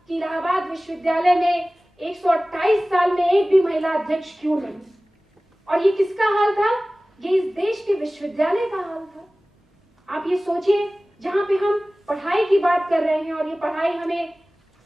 कि इलाहाबाद विश्वविद्यालय में 128 साल में एक भी महिला अध्यक्ष क्यों नहीं? और ये किसका हाल था? ये इस देश के विश्वविद्यालय का हाल था। आप ये सोचिए, जहाँ पे हम पढ़ाई की बात कर रहे हैं और ये पढ़ाई हमें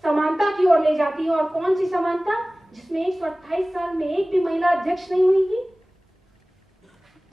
समानता की ओर ले जाती है और कौन सी समानता? जिसमें एक सौ अट्ठाइस साल में एक भी महिला अध्यक्ष नहीं हुई। थी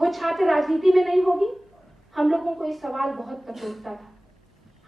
वो छात्र राजनीति में नहीं होगी। हम लोगों को ये सवाल बहुत कठोरता था।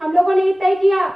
हम लोगों ने ये तय किया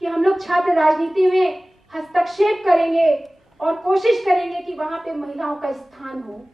कि हम लोग छात्र राजनीति में हस्तक्षेप करेंगे और कोशिश करेंगे कि वहाँ पे महिलाओं का स्थान हो।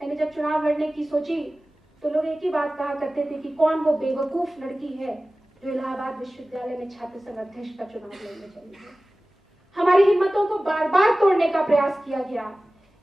मैंने जब चुनाव लड़ने की सोची तो लोग एक ही बात कहा करते थे कि कौन वो बेवकूफ़ लड़की है जो इलाहाबाद विश्वविद्यालय में छात्र संघ अध्यक्ष का चुनाव लड़ने चली हमारी हिम्मतों को बार बार तोड़ने का प्रयास किया गया,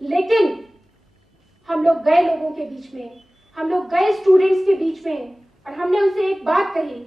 लेकिन हम लोग गए लोगों के बीच में, हम लोग गए स्टूडेंट्स के बीच में, और हमने उनसे एक बात कही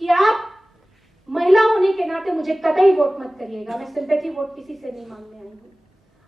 कि आप महिला होने के नाते मुझे कतई वोट मत करिएगा, मैं सिंपैथी वोट किसी से नहीं मांगने आई हूँ।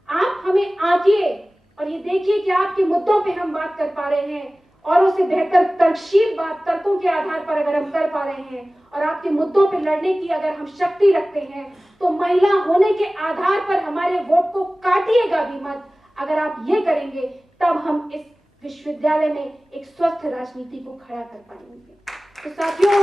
आप हमें आकिए और ये देखिए कि आपके मुद्दों पे हम बात कर पा रहे हैं और उसे बेहतर तर्कशील बात तर्कों के आधार पर अगर हम कर पा रहे हैं और आपके मुद्दों पर लड़ने की अगर हम शक्ति रखते हैं तो महिला होने के आधार पर हमारे वोट को काटिएगा भी मत। अगर आप ये करेंगे, तब हम इस विश्वविद्यालय में एक स्वस्थ राजनीति को खड़ा कर पाएँगे। तो साथियों,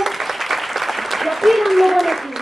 यकीन हम लोगों ने की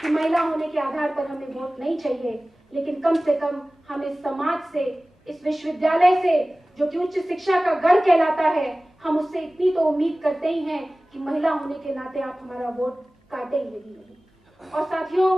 कि महिला होने के आधार पर हमें वोट नहीं चाहिए, लेकिन कम से कम हमें समाज से इस विश्वविद्यालय से, जो कि उच्च शिक्षा का गढ़ कहलाता है, हम उससे इतनी तो उम्मीद करते ही हैं कि महिला होने के नाते आप हमारा वोट काटेंगे भी नहीं। और साथियों,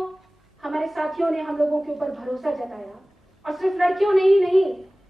हमारे साथियों ने हम लोगों के ऊपर भरोसा जताया। और सिर्फ़ लड़कियों ने ही नहीं,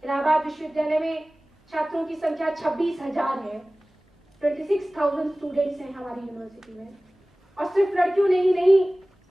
इलाहाबाद विश्वविद्यालय में छात्रों की संख्या छब्बीस हज़ार है। ट्वेंटी सिक्स थाउज़ेंड स्टूडेंट्स हैं हमारी यूनिवर्सिटी में। और सिर्फ़ लड़कियों ने ही नहीं,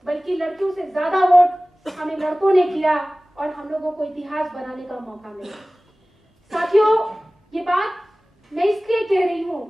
बल्कि लड़कियों से ज़्यादा वोट हमें लड़कों ने किया। और हम लोगों को इतिहास बनाने का मौका मिले। साथियों, ये बात मैं इसलिए कह रही हूँ,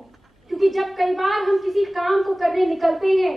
क्योंकि जब कई बार हम किसी काम को करने निकलते हैं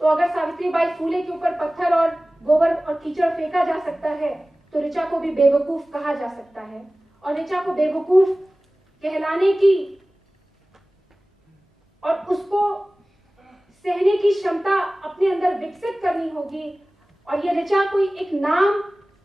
तो अगर सावित्रीबाई फूले के ऊपर पत्थर और गोबर और कीचड़ फेंका जा सकता है तो ऋचा को भी बेवकूफ़ कहा जा सकता है। और ऋचा को बेवकूफ़ कहलाने की और उसको सहने की क्षमता अपने अंदर विकसित करनी होगी। और ये ऋचा कोई एक नाम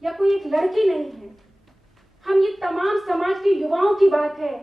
या कोई एक लड़की नहीं है। हम ये तमाम समाज के युवाओं की बात है।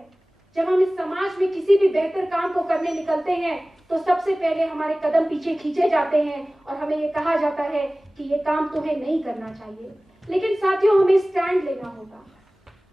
जब हम इस समाज में किसी भी बेहतर काम को करने निकलते हैं तो सबसे पहले हमारे कदम पीछे खींचे जाते हैं और हमें ये कहा जाता है कि ये काम तुम्हें नहीं करना चाहिए। लेकिन साथियों, हमें स्टैंड लेना होगा।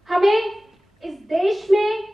हमें इस देश में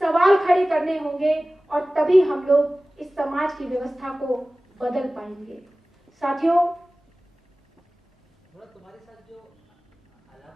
सवाल खड़े करने होंगे और तभी हम लोग इस समाज की व्यवस्था को बदल पाएँगे। साथियों थोड़ा तुम्हारे साथ जो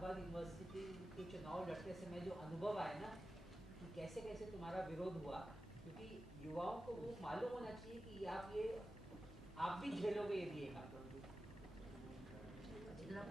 इलाहाबाद यूनिवर्सिटी के चुनाव लड़ते समय जो अनुभव आए ना कि कैसे कैसे तुम्हारा विरोध हुआ क्योंकि युवाओं को वो मालूम होना चाहिए कि आप ये आप भी झेलोगे यदि ये काम जितना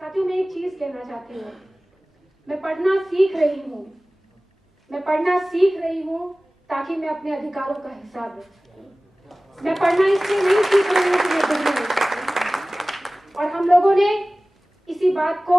साथियों मैं एक चीज़ कहना चाहती हूँ। मैं पढ़ना सीख रही हूँ। मैं पढ़ना सीख रही हूँ ताकि मैं अपने अधिकारों का हिसाब रख। मैं पढ़ना इसलिए नहीं सीख रही हूँ कि मैं और हम लोगों ने इसी बात को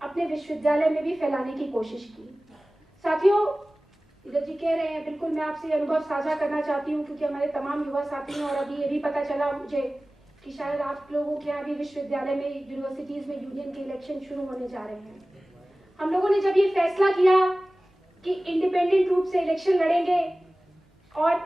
अपने विश्वविद्यालय में भी फैलाने की कोशिश की। साथियों धीरज जी कह रहे हैं, बिल्कुल मैं आपसे अनुभव साझा करना चाहती हूँ, क्योंकि हमारे तमाम युवा साथी हैं और अभी ये भी पता चला मुझे कि शायद आप लोगों के यहाँ भी विश्वविद्यालय में यूनिवर्सिटीज में यूनियन के इलेक्शन शुरू होने जा रहे हैं। हम लोगों ने जब ये फैसला किया कि इंडिपेंडेंट रूप से इलेक्शन लड़ेंगे और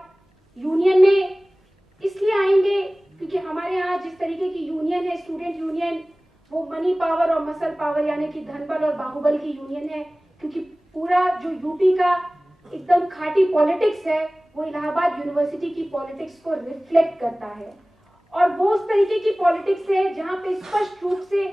यूनियन में इसलिए आएँगे क्योंकि हमारे यहाँ जिस तरीके की यूनियन है स्टूडेंट यूनियन वो मनी पावर और मसल पावर यानी कि धनबल और बाहुबल की यूनियन है। क्योंकि पूरा जो यूपी का एकदम खाटी पॉलिटिक्स है, वो इलाहाबाद यूनिवर्सिटी की पॉलिटिक्स को रिफ्लेक्ट करता है। और वो उस तरीके की पॉलिटिक्स है जहाँ पे स्पष्ट रूप से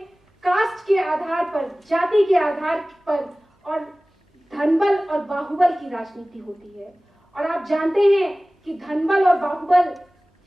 कास्ट के आधार पर, जाति के आधार पर और धनबल और बाहुबल की राजनीति होती है। और आप जानते हैं कि धनबल और बाहुबल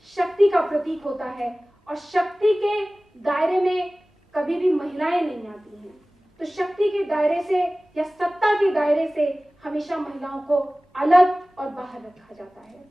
शक्ति का प्रतीक होता है और शक्ति के दायरे में कभी भी महिलाएँ नहीं आती हैं। तो शक्ति के दायरे से या सत्ता के दायरे से हमेशा महिलाओं को अलग और बाहर रखा जाता है।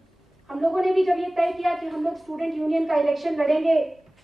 हम लोगों ने भी जब ये तय किया कि हम लोग स्टूडेंट यूनियन का इलेक्शन लड़ेंगे,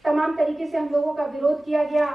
तमाम तरीके से हम लोगों का विरोध किया गया।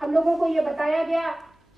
हम लोगों को ये बताया गया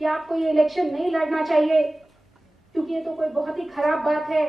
कि आपको ये इलेक्शन नहीं लड़ना चाहिए, क्योंकि ये तो कोई बहुत ही खराब बात है।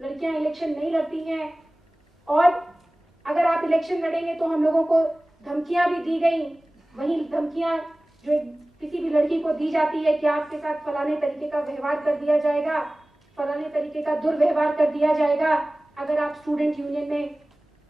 लड़कियाँ इलेक्शन नहीं लड़ती हैं और अगर आप इलेक्शन लड़ेंगे तो हम लोगों को धमकियाँ भी दी गई। वही धमकियाँ जो किसी भी लड़की को दी जाती है कि आपके साथ फलाने तरीके का व्यवहार कर दिया जाएगा, फलाने तरीके का दुर्व्यवहार कर दिया जाएगा, अगर आप स्टूडेंट यूनियन में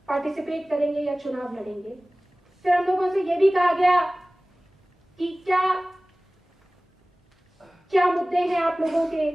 पार्टिसिपेट करेंगे या चुनाव लड़ेंगे। फिर हम लोगों से यह भी कहा गया कि क्या क्या मुद्दे हैं आप लोगों के?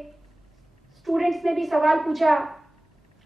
स्टूडेंट्स ने भी सवाल पूछा।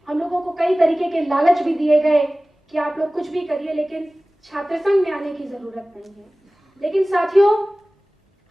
हम लोगों को कई तरीके के लालच भी दिए गए। कि आप लोग कुछ भी करिए, लेकिन छात्र संघ में आने की ज़रूरत नहीं है। लेकिन साथियों,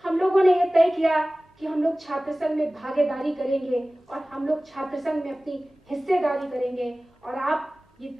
हम लोगों ने यह तय किया कि हम लोग छात्र संघ में भागीदारी करेंगे और हम लोग छात्र संघ में अपनी हिस्सेदारी करेंगे। और आप ये,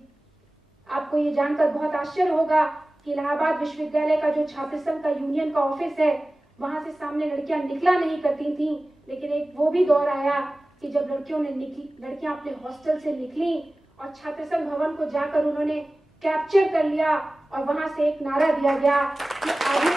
आपको ये जानकर बहुत आश्चर्य होगा कि इलाहाबाद विश्वविद्यालय का जो छात्र संघ का यूनियन का ऑफ़िस है, वहाँ से सामने लड़कियाँ निकला नहीं करती थी, लेकिन एक वो भी दौर आया कि जब लड़कियों ने निकली, लड़कियाँ अपने हॉस्टल से निकली और छात्र संघ भवन को जाकर उन्होंने कैप्चर कर लिया और वहाँ से एक नारा दिया गया कि आधी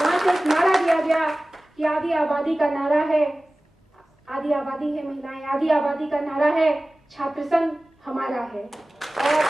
वहाँ से एक नारा दिया गया कि आदि आबादी का नारा है। आदि आबादी है महिलाएँ, आदि आबादी का नारा है छात्र संघ हमारा है। और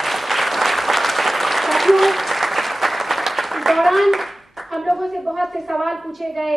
साथियों दौरान हम लोगों से बहुत से सवाल पूछे गए।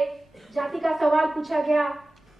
जाति का सवाल पूछा गया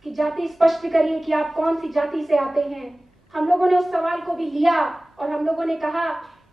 कि जाति स्पष्ट करिए कि आप कौन सी जाति से आते हैं? हम लोगों ने उस सवाल को भी लिया और हम लोगों ने कहा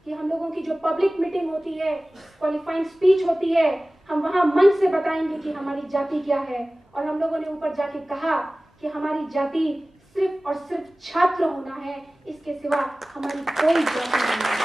कि हम लोगों की जो पब्लिक मीटिंग होती है क्वालिफाइंग स्पीच होती है, हम वहाँ मन से बताएँगे कि हमारी जाति क्या है। और हम लोगों ने ऊपर जाके कहा कि हमारी जाति सिर्फ़ और सिर्फ़ छात्र होना है, इसके सिवा हमारी कोई जाति नहीं है।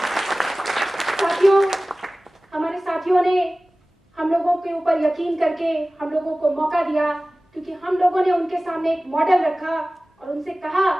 साथियों, हमारे साथियों ने हम लोगों के ऊपर यकीन करके हम लोगों को मौका दिया, क्योंकि हम लोगों ने उनके सामने एक मॉडल रखा और उनसे कहा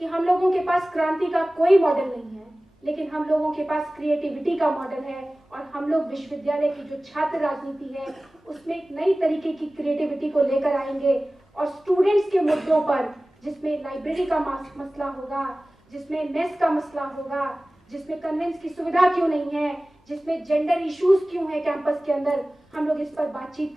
कि हम लोगों के पास क्रांति का कोई मॉडल नहीं है, लेकिन हम लोगों के पास क्रिएटिविटी का मॉडल है और हम लोग विश्वविद्यालय की जो छात्र राजनीति है, उसमें एक नई तरीके की क्रिएटिविटी को लेकर आएँगे और स्टूडेंट्स के मुद्दों पर, जिसमें लाइब्रेरी का मास- मसला होगा, जिसमें मेस का मसला होगा, जिसमें कन्वेंस की सुविधा क्यों नहीं है, जिसमें जेंडर इश्यूज़ क्यों है कैंपस के अंदर, हम लोग इस पर बातचीत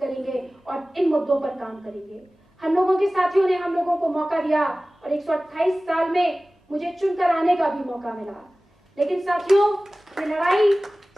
करेंगे और इन मुद्दों पर काम करेंगे। हम लोगों के साथियों ने हम लोगों को मौका दिया और 128 साल में मुझे चुनकर आने का भी मौका मिला। लेकिन साथियों, ये लड़ाई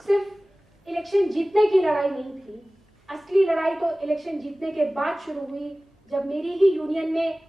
सिर्फ़ इलेक्शन जीतने की लड़ाई नहीं थी। असली लड़ाई तो इलेक्शन जीतने के बाद शुरू हुई, जब मेरी ही यूनियन में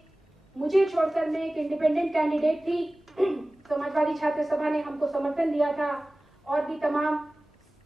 मुझे छोड़कर मैं एक इंडिपेंडेंट कैंडिडेट थी। समाजवादी छात्र सभा ने हमको समर्थन दिया था और भी तमाम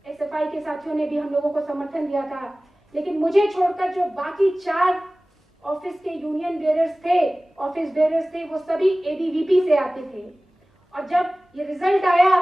एसएफआई के साथियों ने भी हम लोगों को समर्थन दिया था। लेकिन मुझे छोड़कर जो बाकी चार ऑफ़िस के यूनियन बेयरर्स थे ऑफ़िस बेयरर्स थे, वो सभी एबीवीपी से आते थे। और जब ये रिज़ल्ट आया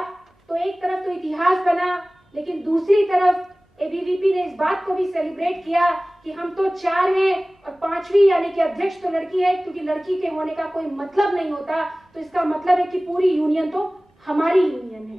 तो एक तरफ़ तो इतिहास बना, लेकिन दूसरी तरफ़ एबीवीपी ने इस बात को भी सेलिब्रेट किया कि हम तो चार हैं और पांचवी यानी कि अध्यक्ष तो लड़की है, क्योंकि लड़की के होने का कोई मतलब नहीं होता तो इसका मतलब है कि पूरी यूनियन तो हमारी यूनियन है।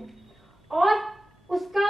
और उसका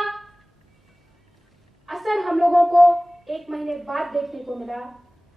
असर हम लोगों को एक महीने बाद देखने को मिला,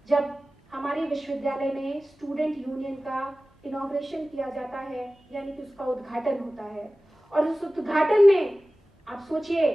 जब हमारे विश्वविद्यालय में स्टूडेंट यूनियन का इनॉग्रेशन किया जाता है, यानी कि उसका उद्घाटन होता है। और उस उद्घाटन में आप सोचिए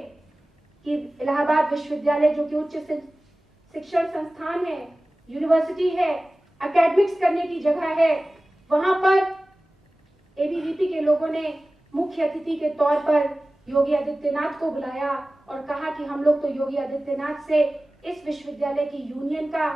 कि इलाहाबाद विश्वविद्यालय, जो कि उच्च शिक्षण संस्थान है यूनिवर्सिटी है एकेडमिक्स करने की जगह है, वहाँ पर एबीवीपी के लोगों ने मुख्य अतिथि के तौर पर योगी आदित्यनाथ को बुलाया और कहा कि हम लोग तो योगी आदित्यनाथ से इस विश्वविद्यालय की यूनियन का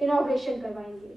इनोग्रेशन करवाएँगे।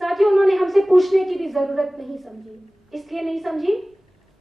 साथ ही उन्होंने हमसे पूछने की भी ज़रूरत नहीं समझी। इसलिए नहीं समझी,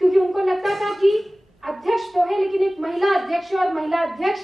क्योंकि उनको लगता था कि अध्यक्ष तो है, लेकिन एक महिला अध्यक्ष और महिला अध्यक्ष,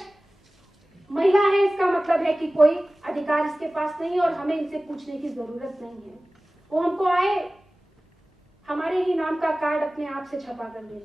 महिला है, इसका मतलब है कि कोई अधिकार इसके पास नहीं और हमें इनसे पूछने की ज़रूरत नहीं है। वो हमको आए, हमारे ही नाम का कार्ड अपने आप से छपा कर ले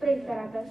प्रिंट कराकर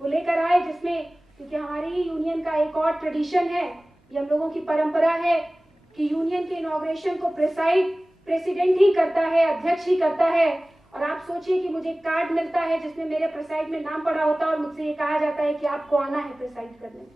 वो लेकर आए, जिसमें, क्योंकि हमारी ही यूनियन का एक और ट्रेडिशन है, ये हम लोगों की परंपरा है कि यूनियन के इनोग्रेशन को प्रेसाइड प्रेसिडेंट ही करता है, अध्यक्ष ही करता है। और आप सोचिए कि मुझे कार्ड मिलता है जिसमें मेरे प्रेसाइड में नाम पड़ा होता है और मुझसे ये कहा जाता है कि आपको आना है प्रेसाइड करने।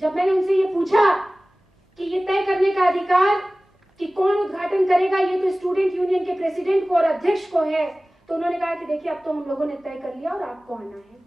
जब मैंने उनसे ये पूछा कि ये तय करने का अधिकार कि कौन उद्घाटन करेगा, ये तो स्टूडेंट यूनियन के प्रेसिडेंट को और अध्यक्ष को है तो उन्होंने कहा कि देखिए, अब तो हम लोगों ने तय कर लिया और आपको आना है।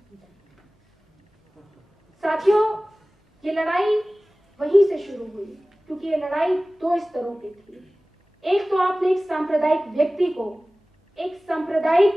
साथियों, ये लड़ाई वहीं से शुरू हुई। क्योंकि ये लड़ाई दो स्तरों पे थी। एक तो आपने एक सांप्रदायिक व्यक्ति को, एक सांप्रदायिक,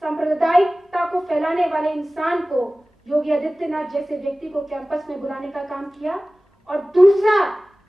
सांप्रदायिकता को फैलाने वाले इंसान को योगी आदित्यनाथ जैसे व्यक्ति को कैंपस में बुलाने का काम किया। और दूसरा,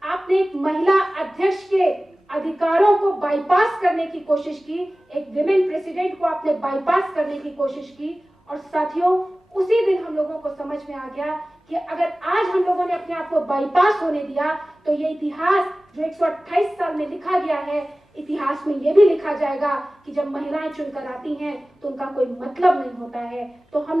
आपने एक महिला अध्यक्ष के अधिकारों को बाईपास करने की कोशिश की, एक विमेन प्रेसिडेंट को आपने बाईपास करने की कोशिश की। और साथियों, उसी दिन हम लोगों को समझ में आ गया कि अगर आज हम लोगों ने अपने आप को बाईपास होने दिया तो ये इतिहास जो 128 साल में लिखा गया है, इतिहास में ये भी लिखा जाएगा कि जब महिलाएँ चुनकर आती हैं तो उनका कोई मतलब नहीं होता है। तो हम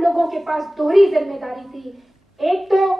लोगों के पास दोहरी ज़िम्मेदारी थी। एक तो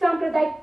सांप्रदायिक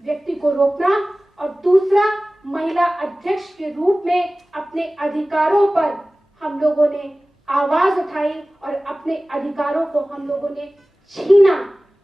व्यक्ति को रोकना और दूसरा महिला अध्यक्ष के रूप में अपने अधिकारों पर हम लोगों ने आवाज़ उठाई और अपने अधिकारों को हम लोगों ने छीना।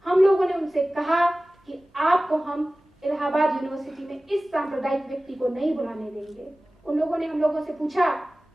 हम लोगों ने उनसे कहा कि आपको हम इलाहाबाद यूनिवर्सिटी में इस सांप्रदायिक व्यक्ति को नहीं बुलाने देंगे। उन लोगों ने हम लोगों से पूछा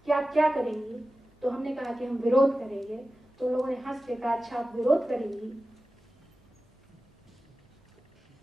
कि आप क्या करेंगी? तो हमने कहा कि हम विरोध करेंगे। तो लोगों ने हंस के कहा अच्छा विरोध करेंगी?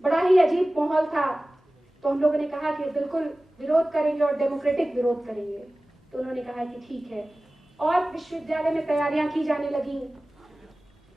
बड़ा ही अजीब माहौल था। तो हम लोगों ने कहा कि बिल्कुल विरोध करेंगे और डेमोक्रेटिक विरोध करेंगे। तो उन्होंने कहा कि ठीक है। और विश्वविद्यालय में तैयारियाँ की जाने लगी।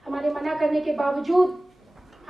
हमारे मना करने के बावजूद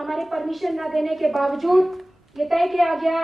हमारे परमिशन ना देने के बावजूद ये तय किया गया,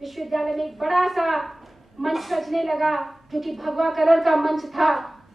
विश्वविद्यालय में एक बड़ा सा मंच सजने लगा, जो कि भगवा कलर का मंच था,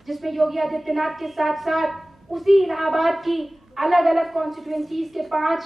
जिसमें योगी आदित्यनाथ के साथ साथ उसी इलाहाबाद की अलग अलग कॉन्स्टिट्युएंसीज के पाँच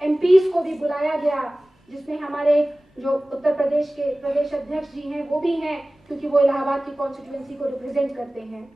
एमपीज को भी बुलाया गया, जिसमें हमारे जो उत्तर प्रदेश के प्रदेश अध्यक्ष जी हैं, वो भी हैं, क्योंकि वो इलाहाबाद की कॉन्स्टिट्युएंसी को रिप्रेजेंट करते हैं।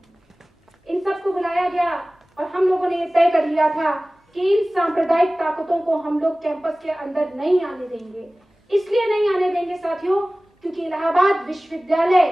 इन सबको बुलाया गया और हम लोगों ने ये तय कर लिया था कि सांप्रदायिक ताकतों को हम लोग कैंपस के अंदर नहीं आने देंगे। इसलिए नहीं आने देंगे साथियों, क्योंकि इलाहाबाद विश्वविद्यालय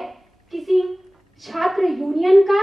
किसी छात्र यूनियन का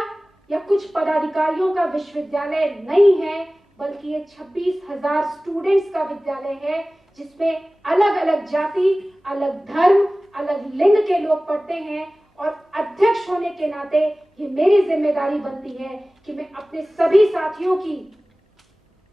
या कुछ पदाधिकारियों का विश्वविद्यालय नहीं है, बल्कि ये छब्बीस हज़ार स्टूडेंट्स का विद्यालय है, जिसमें अलग अलग जाति, अलग धर्म, अलग लिंग के लोग पढ़ते हैं और अध्यक्ष होने के नाते ये मेरी ज़िम्मेदारी बनती है कि मैं अपने सभी साथियों की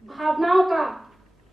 भावनाओं का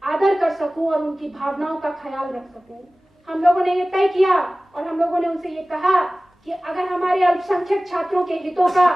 आदर कर सकूँ और उनकी भावनाओं का ख्याल रख सकूँ। हम लोगों ने ये तय किया और हम लोगों ने उनसे ये कहा कि अगर हमारे अल्पसंख्यक छात्रों के हितों का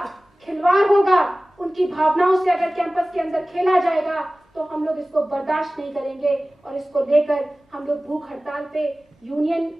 खिलवाड़ होगा, उनकी भावनाओं से अगर कैंपस के अंदर खेला जाएगा तो हम लोग इसको बर्दाश्त नहीं करेंगे और इसको लेकर हम लोग भूख हड़ताल पे यूनियन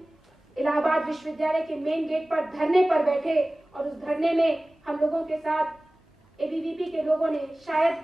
इलाहाबाद विश्वविद्यालय के मेन गेट पर धरने पर बैठे और उस धरने में हम लोगों के साथ एबीवीपी के लोगों ने शायद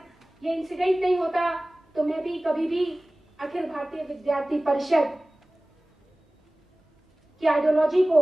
ये इंसिडेंट नहीं होता तो मैं भी कभी भी अखिल भारतीय विद्यार्थी परिषद की आइडियोलॉजी को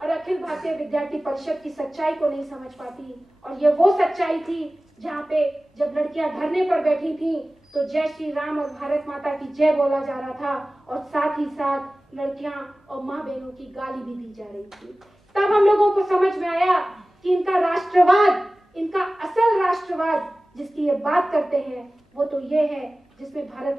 और अखिल भारतीय विद्यार्थी परिषद की सच्चाई को नहीं समझ पाती। और ये वो सच्चाई थी जहाँ पे जब लड़कियाँ धरने पर बैठी थी तो जय श्री राम और भारत माता की जय बोला जा रहा था और साथ ही साथ लड़कियाँ और माँ बहनों की गाली भी दी जा रही थी। तब हम लोगों को समझ में आया कि इनका राष्ट्रवाद, इनका असल राष्ट्रवाद जिसकी ये बात करते हैं, वो तो ये है, जिसमें भारत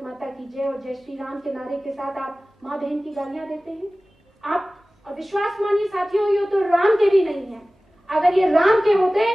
माता की जय और जय श्री राम के नारे के साथ आप माँ बहन की गालियाँ देते हैं। आप और विश्वास मानिए साथियों, ये तो राम के भी नहीं है। अगर ये राम के होते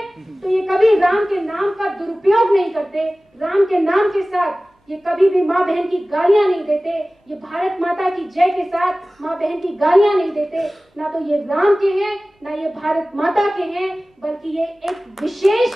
तो ये कभी राम के नाम का दुरुपयोग नहीं करते। राम के नाम के साथ ये कभी भी माँ बहन की गालियाँ नहीं देते। ये भारत माता की जय के साथ माँ बहन की गालियाँ नहीं देते। ना तो ये राम के हैं, ना ये भारत माता के हैं, बल्कि ये एक विशेष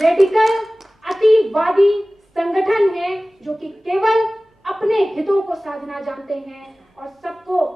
रेडिकल अतिवादी संगठन है, जो कि केवल अपने हितों को साधना जानते हैं और सबको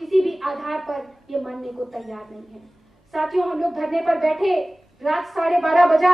किसी भी आधार पर ये मानने को तैयार नहीं है। साथियों, हम लोग धरने पर बैठे, रात साढ़े बारह बजा,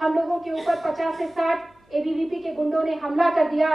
हम लोगों के ऊपर पचास से साठ एबीवीपी के गुंडों ने हमला कर दिया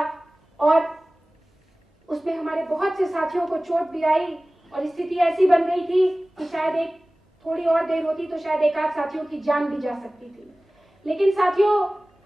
और उसमें हमारे बहुत से साथियों को चोट भी आई और स्थिति ऐसी बन गई थी कि शायद एक थोड़ी और देर होती तो शायद एक आध साथियों की जान भी जा सकती थी। लेकिन साथियों,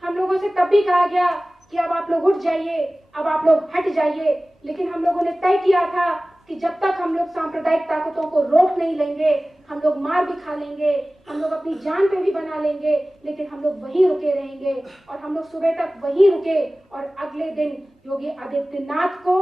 हम लोगों से तब भी कहा गया कि अब आप लोग उठ जाइए, अब आप लोग हट जाइए। लेकिन हम लोगों ने तय किया था कि जब तक हम लोग सांप्रदायिक ताकतों को रोक नहीं लेंगे, हम लोग मार भी खा लेंगे, हम लोग अपनी जान पे भी बना लेंगे, लेकिन हम लोग वहीं रुके रहेंगे और हम लोग सुबह तक वहीं रुके और अगले दिन योगी आदित्यनाथ को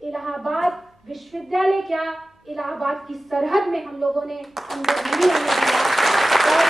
इलाहाबाद विश्वविद्यालय क्या, इलाहाबाद की सरहद में हम लोगों ने अंदर नहीं आने दिया और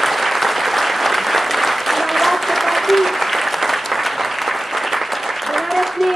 इलाहाबाद के काफ़ी बनारस में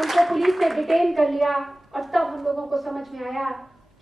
उनको डिटेन कर लिया और तब हम लोगों को समझ में आया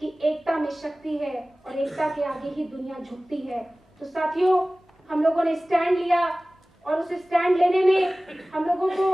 कि एकता में शक्ति है और एकता के आगे ही दुनिया झुकती है। तो साथियों, हम लोगों ने स्टैंड लिया और उस स्टैंड लेने में हम लोगों को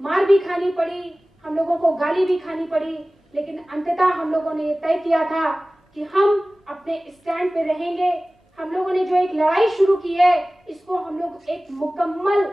मार भी खानी पड़ी, हम लोगों को गाली भी खानी पड़ी, लेकिन अंततः हम लोगों ने तय किया था कि हम अपने स्टैंड पे रहेंगे। हम लोगों ने जो एक लड़ाई शुरू की है, इसको हम लोग एक मुकम्मल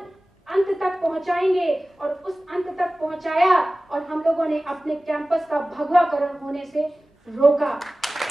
अंत तक पहुंचाएँगे और उस अंत तक पहुँचाया और हम लोगों ने अपने कैंपस का भगवाकरण होने से रोका।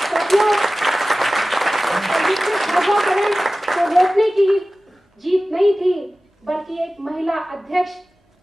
साथियों भगवाकरण को रोकने की ही जीत नहीं थी, बल्कि एक महिला अध्यक्ष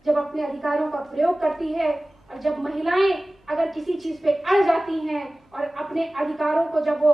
जब अपने अधिकारों का प्रयोग करती है और जब महिलाएँ अगर किसी चीज़ पे अड़ जाती हैं और अपने अधिकारों को जब वो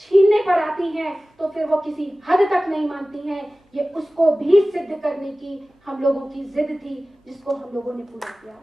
छीनने पर आती हैं तो फिर वो किसी हद तक नहीं मानती हैं। ये उसको भी सिद्ध करने की हम लोगों की जिद थी, जिसको हम लोगों ने पूरा किया।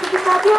क्योंकि साथियों,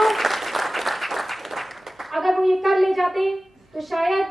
अगर वो ये कर ले जाते तो शायद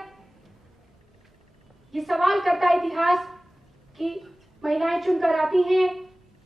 ये सवाल करता इतिहास कि महिलाएँ चुनकर आती हैं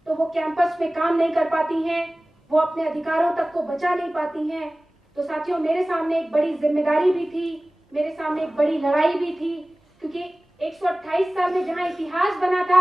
तो वो कैंपस में काम नहीं कर पाती हैं, वो अपने अधिकारों तक को बचा नहीं पाती हैं। तो साथियों, मेरे सामने एक बड़ी ज़िम्मेदारी भी थी मेरे सामने एक बड़ी लड़ाई भी थी क्योंकि 128 साल में जहाँ इतिहास बना था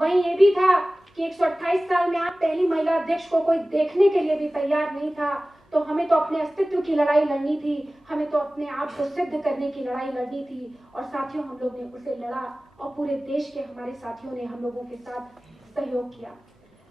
वहीं ये भी था कि 128 साल में आप पहली महिला अध्यक्ष को कोई देखने के लिए भी तैयार नहीं था। तो हमें तो अपने अस्तित्व की लड़ाई लड़नी थी हमें तो अपने आप को सिद्ध करने की लड़ाई लड़नी थी और साथियों हम लोग ने उसे लड़ा और पूरे देश के हमारे साथियों ने हम लोगों के साथ सहयोग किया।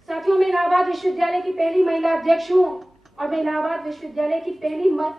साथियों मैं इलाहाबाद विश्वविद्यालय की पहली महिला अध्यक्ष हूँ और मैं इलाहाबाद विश्वविद्यालय की पहली मत,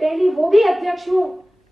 पहली वो भी अध्यक्ष हूँ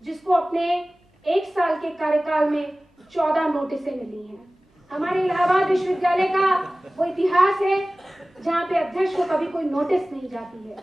जिसको अपने एक साल के कार्यकाल में चौदह नोटिसें मिली हैं। हमारे इलाहाबाद विश्वविद्यालय का वो इतिहास है, जहाँ पे अध्यक्ष को कभी कोई नोटिस नहीं जाती है।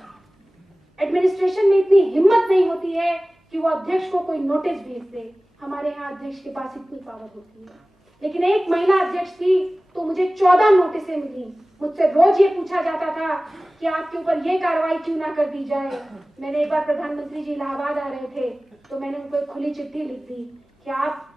एडमिनिस्ट्रेशन में इतनी हिम्मत नहीं होती है कि वो अध्यक्ष को कोई नोटिस भेज दे। हमारे यहाँ अध्यक्ष के पास इतनी पावर होती है। लेकिन एक महिला अध्यक्ष थी तो मुझे चौदह नोटिसें मिली। मुझसे रोज ये पूछा जाता था कि आपके ऊपर ये कार्रवाई क्यों ना कर दी जाए। मैंने एक बार प्रधानमंत्री जी इलाहाबाद आ रहे थे। तो मैंने उनको एक खुली चिट्ठी लिख दी कि आप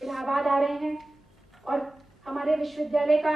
इलाहाबाद आ रहे हैं और हमारे विश्वविद्यालय का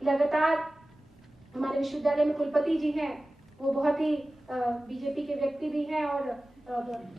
लगातार, हमारे विश्वविद्यालय में कुलपति जी हैं, वो बहुत ही बीजेपी के व्यक्ति भी हैं और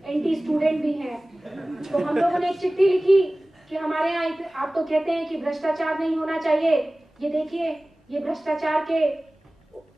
एंटी स्टूडेंट भी हैं। तो हम लोगों ने एक चिट्ठी लिखी कि हमारे यहाँ आप तो कहते हैं कि भ्रष्टाचार नहीं होना चाहिए। ये देखिए, ये भ्रष्टाचार के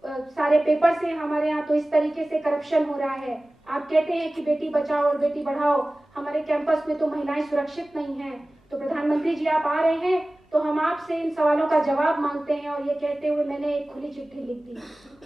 सारे पेपर से हमारे यहाँ तो इस तरीके से करप्शन हो रहा है। आप कहते हैं कि बेटी बचाओ और बेटी बढ़ाओ, हमारे कैंपस में तो महिलाएँ सुरक्षित नहीं हैं। तो प्रधानमंत्री जी आप आ रहे हैं तो हम आपसे इन सवालों का जवाब मांगते हैं और ये कहते हुए मैंने एक खुली चिट्ठी लिख दी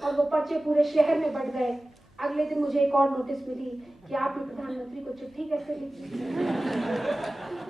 और वो पर्चे पूरे शहर में बढ़ गए। अगले दिन मुझे एक और नोटिस मिली कि आपने प्रधानमंत्री को चिट्ठी कैसे लिखी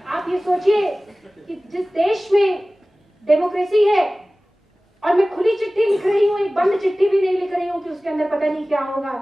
आप ये सोचिए कि जिस देश में डेमोक्रेसी है और मैं खुली चिट्ठी लिख रही हूँ बंद चिट्ठी भी नहीं लिख रही हूँ कि उसके अंदर पता नहीं क्या होगा।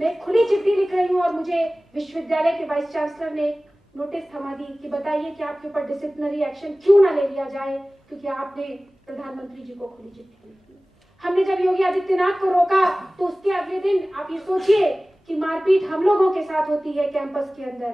मैं खुली चिट्ठी लिख रही हूँ और मुझे विश्वविद्यालय के वाइस चांसलर ने नोटिस थमा दी कि बताइए कि आपके ऊपर डिसिप्लिनरी एक्शन क्यों ना ले लिया जाए, क्योंकि आपने प्रधानमंत्री जी को खुली चिट्ठी लिखी हमने जब योगी आदित्यनाथ को रोका तो उसके अगले दिन आप ये सोचिए कि मारपीट हम लोगों के साथ होती है कैंपस के अंदर।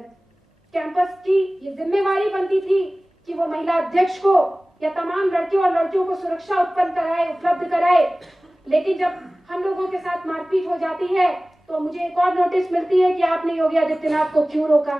कैंपस की ये जिम्मेवारी बनती थी कि वो महिला अध्यक्ष को या तमाम लड़कियों और लड़कियों को सुरक्षा उत्पन्न कराए, उपलब्ध कराए। लेकिन जब हम लोगों के साथ मारपीट हो जाती है तो मुझे एक और नोटिस मिलती है कि आपने योगी आदित्यनाथ को क्यों रोका।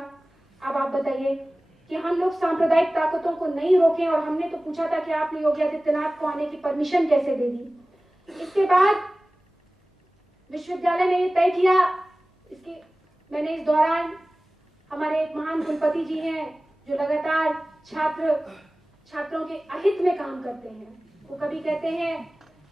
अब आप बताइए कि हम लोग सांप्रदायिक ताकतों को नहीं रोके और हमने तो पूछा था कि आपने योगी आदित्यनाथ को आने की परमिशन कैसे दे दी। इसके बाद विश्वविद्यालय ने ये तय किया, इसके, मैंने इस दौरान हमारे एक महान कुलपति जी हैं, जो लगातार छात्र छात्रों के अहित में काम करते हैं। वो कभी कहते हैं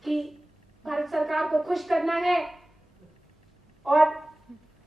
कि भारत सरकार को खुश करना है और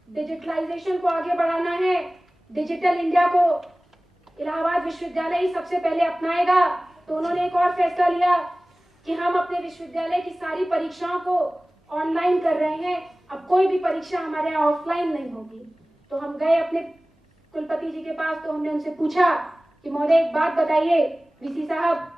डिजिटलाइजेशन को आगे बढ़ाना है। डिजिटल इंडिया को इलाहाबाद विश्वविद्यालय ही सबसे पहले अपनाएगा। तो उन्होंने एक और फैसला लिया कि हम अपने विश्वविद्यालय की सारी परीक्षाओं को ऑनलाइन कर रहे हैं। अब कोई भी परीक्षा हमारे यहाँ ऑफलाइन नहीं होगी। तो हम गए अपने कुलपति जी के पास तो हमने उनसे पूछा कि महोदय, एक बात बताइए वीसी साहब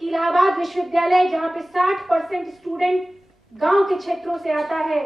कि इलाहाबाद विश्वविद्यालय, जहाँ पे 60 परसेंट स्टूडेंट गाँव के क्षेत्रों से आता है,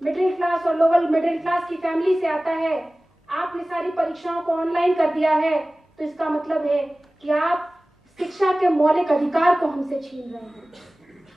मिडिल क्लास और लोअर मिडिल क्लास की फैमिली से आता है, आपने सारी परीक्षाओं को ऑनलाइन कर दिया है तो इसका मतलब है कि आप शिक्षा के मौलिक अधिकार को हमसे छीन रहे हैं।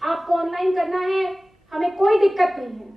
आपको ऑनलाइन करना है, हमें कोई दिक्कत नहीं है।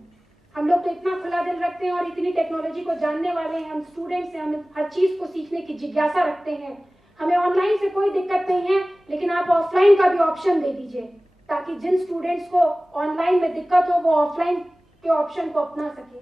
हम लोग तो इतना खुला दिल रखते हैं और इतनी टेक्नोलॉजी को जानने वाले हैं, हम स्टूडेंट्स हैं हम हर चीज़ को सीखने की जिज्ञासा रखते हैं। हमें ऑनलाइन से कोई दिक्कत नहीं है, लेकिन आप ऑफलाइन का भी ऑप्शन दे दीजिए, ताकि जिन स्टूडेंट्स को ऑनलाइन में दिक्कत हो, वो ऑफलाइन के ऑप्शन को अपना सके।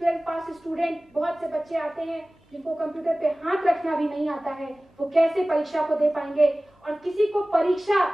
ट्वेल्थ पास स्टूडेंट बहुत से बच्चे आते हैं, जिनको कंप्यूटर पे हाथ रखना भी नहीं आता है, वो कैसे परीक्षा को दे पाएँगे? और किसी को परीक्षा,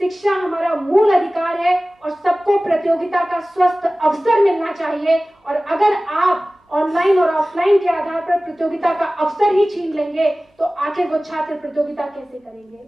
शिक्षा हमारा मूल अधिकार है, और सबको प्रतियोगिता का स्वस्थ अवसर मिलना चाहिए, और अगर आप ऑनलाइन और ऑफलाइन के आधार पर प्रतियोगिता का अवसर ही छीन लेंगे तो आखिर वो छात्र प्रतियोगिता कैसे करेंगे?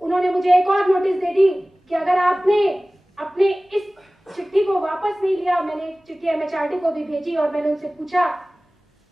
उन्होंने मुझे एक और नोटिस दे दी कि अगर आपने अपने इस चिट्ठी को वापस नहीं लिया, मैंने चिट्ठी एमएचआरडी को भी भेजी और मैंने उनसे पूछा,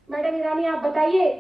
मैडम ईरानी, आप बताइए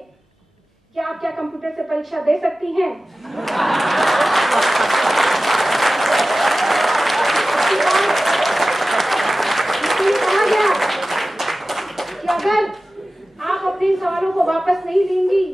क्या आप क्या कंप्यूटर से परीक्षा दे सकती हैं कहा गया कि अगर आप अपने सवालों को वापस नहीं लेंगी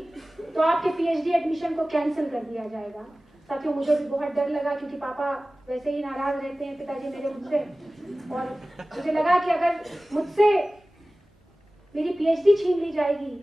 तो आपके पीएचडी एडमिशन को कैंसिल कर दिया जाएगा। साथियों मुझे भी बहुत डर लगा, क्योंकि पापा वैसे ही नाराज़ रहते हैं, पिताजी मेरे मुझसे और मुझे लगा कि अगर मुझसे मेरी पीएचडी छीन ली जाएगी,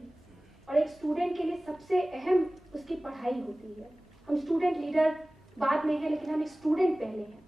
और एक स्टूडेंट के लिए सबसे अहम उसकी पढ़ाई होती है। हम स्टूडेंट लीडर बाद में है, लेकिन हम एक स्टूडेंट पहले हैं।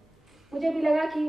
मुझे भी लगा कि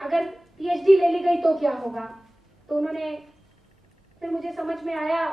अगर पीएचडी ले ली गई तो क्या होगा? तो उन्होंने, फिर मुझे समझ में आया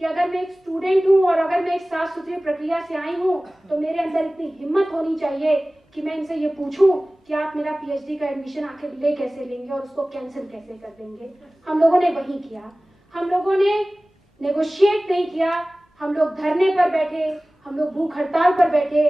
कि अगर मैं एक स्टूडेंट हूँ और अगर मैं एक साफ़ सुथरी प्रक्रिया से आई हूँ तो मेरे अंदर इतनी हिम्मत होनी चाहिए कि मैं इनसे ये पूछूँ कि आप मेरा पीएचडी का एडमिशन आखिर ले कैसे लेंगे और उसको कैंसिल कैसे कर देंगे। हम लोगों ने वही किया। हम लोगों ने नेगोशिएट नहीं किया। हम लोग धरने पर बैठे, हम लोग भूख हड़ताल पर बैठे।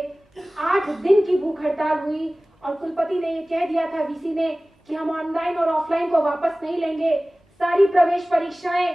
आठ दिन की भूख हड़ताल हुई और कुलपति ने ये कह दिया था वीसी ने कि हम ऑनलाइन और ऑफलाइन को वापस नहीं लेंगे। सारी प्रवेश परीक्षाएँ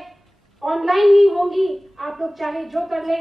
ऑनलाइन ही होंगी। आप लोग चाहे जो कर ले।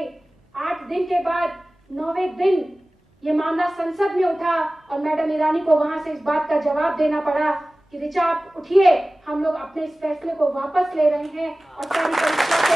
आठ दिन के बाद, नौवे दिन ये मामला संसद में उठा और मैडम ईरानी को वहाँ से इस बात का जवाब देना पड़ा कि, रिचा, आप उठिए। हम लोग अपने इस फैसले को वापस ले रहे हैं और सारी परीक्षा को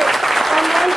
ऑनलाइन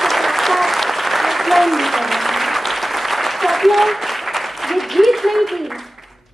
ये जीत नहीं थी।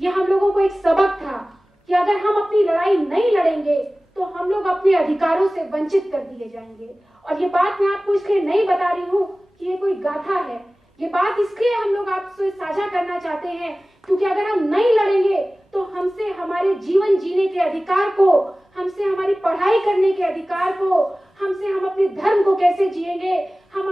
ये हम लोगों को एक सबक था कि अगर हम अपनी लड़ाई नहीं लड़ेंगे तो हम लोग अपने अधिकारों से वंचित कर दिए जाएँगे। और ये बात मैं आपको इसलिए नहीं बता रही हूँ कि ये कोई गाथा है। ये बात इसलिए हम लोग आपसे साझा करना चाहते हैं, क्योंकि अगर हम नहीं लड़ेंगे तो हमसे हमारे जीवन जीने के अधिकार को, हमसे हमारी पढ़ाई करने के अधिकार को, हमसे हम अपने धर्म को कैसे जिएँगे, हम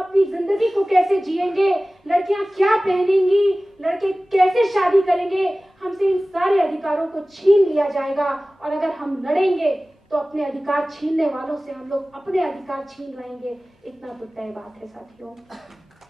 अपनी ज़िंदगी को कैसे जिएँगे, लड़कियाँ क्या पहनेंगी, लड़के कैसे शादी करेंगे, हमसे इन सारे अधिकारों को छीन लिया जाएगा। और अगर हम लड़ेंगे तो अपने अधिकार छीनने वालों से हम लोग अपने अधिकार छीन रहेंगे इतना तो तय बात है साथियों।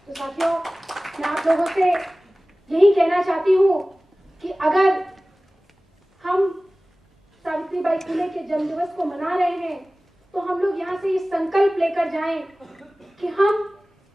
तो साथियों, मैं आप लोगों से यही कहना चाहती हूँ कि अगर हम सावित्रीबाई फुले के जन्म दिवस को मना रहे हैं तो हम लोग यहाँ से ये संकल्प लेकर जाएँ कि हम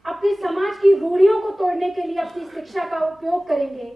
अपने समाज की रूढ़ियों को तोड़ने के लिए अपनी शिक्षा का उपयोग करेंगे।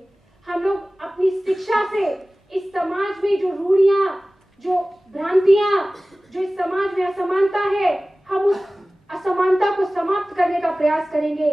हम लोग अपनी शिक्षा से इस समाज में जो रूढ़ियाँ जो भ्रांतियाँ, जो इस समाज में असमानता है, हम उस असमानता को समाप्त करने का प्रयास करेंगे।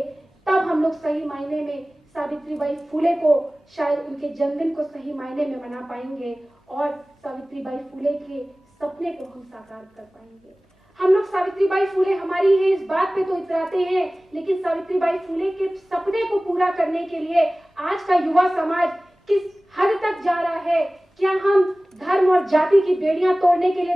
तब हम लोग सही मायने में सावित्रीबाई फुले को, शायद उनके जन्मदिन को सही मायने में मना पाएँगे और सावित्रीबाई फुले के सपने को हम साकार कर पाएँगे। हम लोग सावित्री बाई फूले हमारी है, इस बात पे तो इतराते हैं, लेकिन सावित्री बाई फूले के सपने को पूरा करने के लिए आज का युवा समाज किस हद तक जा रहा है क्या हम धर्म और जाति की बेड़ियाँ तोड़ने के लिए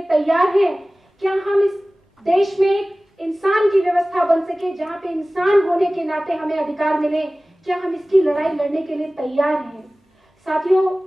तैयार हैं? क्या हम इस देश में एक इंसान की व्यवस्था बन सके जहाँ पे इंसान होने के नाते हमें अधिकार मिले? क्या हम इसकी लड़ाई लड़ने के लिए तैयार हैं? साथियों,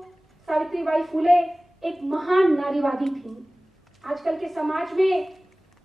सावित्रीबाई फुले एक महान नारीवादी थी। आजकल के समाज में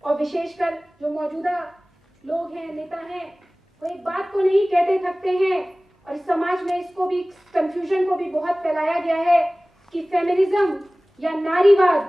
और विशेषकर जो मौजूदा लोग हैं, नेता हैं, वो एक बात को नहीं कहते थकते हैं। और समाज में इसको भी कंफ्यूजन को भी बहुत फैलाया गया है। कि फेमिनिज्म या नारीवाद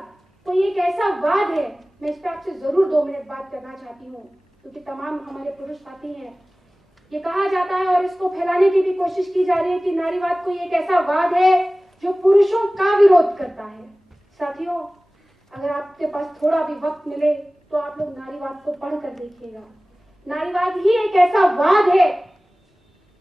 कोई एक ऐसा वाद है, मैं इस पर आपसे ज़रूर दो मिनट बात करना चाहती हूँ, क्योंकि तमाम हमारे पुरुष साथी हैं। ये कहा जाता है और इसको फैलाने की भी कोशिश की जा रही है कि नारीवाद कोई एक ऐसा वाद है जो पुरुषों का विरोध करता है। साथियों, अगर आपके पास थोड़ा भी वक्त मिले तो आप लोग नारीवाद को पढ़कर देखिएगा। नारीवाद ही एक ऐसा वाद है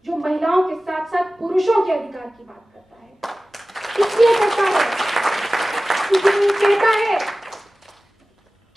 जो महिलाओं के साथ साथ पुरुषों के अधिकार की बात करता है। इसलिए कहता है,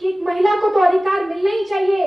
कि एक महिला को तो अधिकार मिलना ही चाहिए,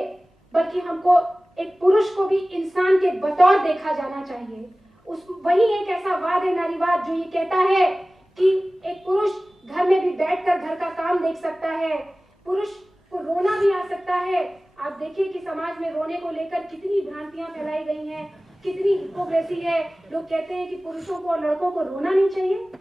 बल्कि हमको एक पुरुष को भी इंसान के बतौर देखा जाना चाहिए। उस, वही एक ऐसा वाद है, नारीवाद, जो ये कहता है कि एक पुरुष घर में भी बैठकर घर का काम देख सकता है, पुरुष को रोना भी आ सकता है। आप देखिए कि समाज में रोने को लेकर कितनी भ्रांतियाँ फैलाई गई हैं, कितनी हिपोक्रेसी है। लोग कहते हैं कि पुरुषों को और लड़कों को रोना नहीं चाहिए।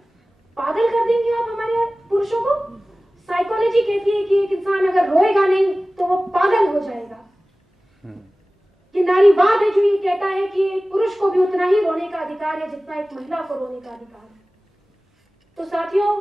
पागल कर देंगे आप हमारे पुरुषों को? साइकोलॉजी कहती है कि एक इंसान अगर रोएगा नहीं तो वो पागल हो जाएगा। ये नारीवाद है जो ये कहता है कि एक पुरुष को भी उतना ही रोने का अधिकार है जितना एक महिला को रोने का अधिकार है। तो साथियों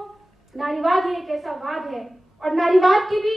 नारीवाद ही एक ऐसा वाद है और नारीवाद की भी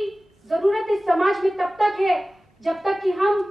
ज़रूरत इस समाज में तब तक है जब तक कि हम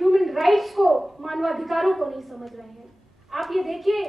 ह्यूमन राइट्स को मानवाधिकारों को नहीं समझ रहे हैं। आप ये देखिए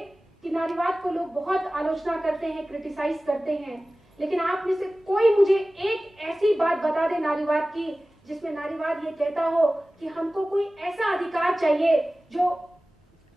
कि नारीवाद को लोग बहुत आलोचना करते हैं क्रिटिसाइज करते हैं। लेकिन आप में से कोई मुझे एक ऐसी बात बता दे नारीवाद की, जिसमें नारीवाद ये कहता हो कि हमको कोई ऐसा अधिकार चाहिए जो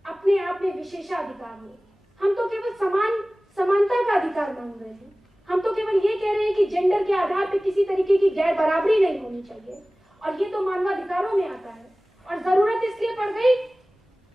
अपने आप में विशेषाधिकार हो। हम तो केवल समान, समानता का अधिकार मांग रहे हैं। हम तो केवल ये कह रहे हैं कि जेंडर के आधार पर किसी तरीके की गैर बराबरी नहीं होनी चाहिए। और ये तो मानवाधिकारों में आता है। और ज़रूरत इसलिए पड़ गई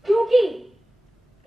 क्योंकि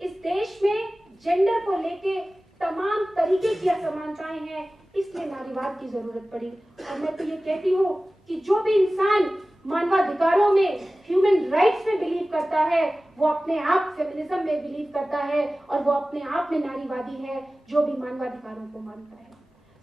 इस देश में जेंडर को लेके तमाम तरीके की असमानताएँ हैं, इसलिए नारीवाद की ज़रूरत पड़ी। और मैं तो ये कहती हूँ कि जो भी इंसान मानवाधिकारों में ह्यूमन राइट्स में बिलीव करता है, वो अपने आप फेमिनिज्म में बिलीव करता है और वो अपने आप में नारीवादी है, जो भी मानवाधिकारों को मानता है।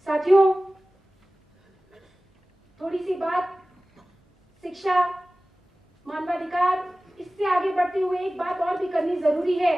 साथियों थोड़ी सी बात, शिक्षा, मानवाधिकार, इससे आगे बढ़ते हुए एक बात और भी करनी ज़रूरी है।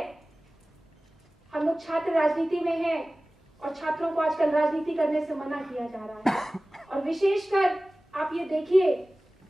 हम लोग छात्र राजनीति में हैं और छात्रों को आजकल राजनीति करने से मना किया जा रहा है। और विशेषकर आप ये देखिए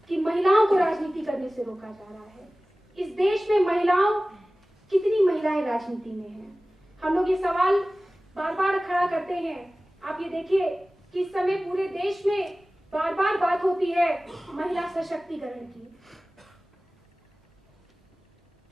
कि महिलाओं को राजनीति करने से रोका जा रहा है। इस देश में महिलाओं, कितनी महिलाएँ राजनीति में हैं? हम लोग ये सवाल बार बार खड़ा करते हैं। आप ये देखिए कि इस समय पूरे देश में बार बार बात होती है महिला सशक्तिकरण की।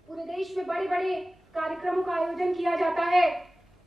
पूरे देश में बड़े बड़े कार्यक्रमों का आयोजन किया जाता है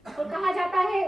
और कहा जाता है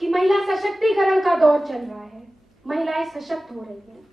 कि महिला सशक्तिकरण का दौर चल रहा है। महिलाएँ सशक्त हो रही हैं।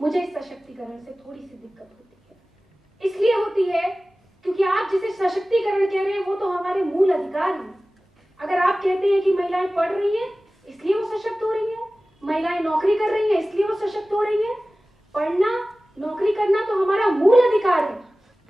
मुझे इस सशक्तिकरण से थोड़ी सी दिक्कत होती है। इसलिए होती है क्योंकि आप जिसे सशक्तिकरण कह रहे हैं, वो तो हमारे मूल अधिकार हैं। अगर आप कहते हैं कि महिलाएँ पढ़ रही हैं, इसलिए वो सशक्त हो रही हैं। महिलाएँ नौकरी कर रही हैं, इसलिए वो सशक्त हो रही हैं। पढ़ना, नौकरी करना तो हमारा मूल अधिकार है।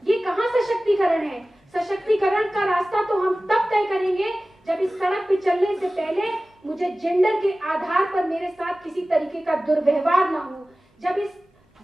ये कहाँ सशक्तिकरण है? सशक्तिकरण का रास्ता तो हम तब तय करेंगे जब इस सड़क पे चलने से पहले मुझे जेंडर के आधार पर मेरे साथ किसी तरीके का दुर्व्यवहार ना हो। जब इस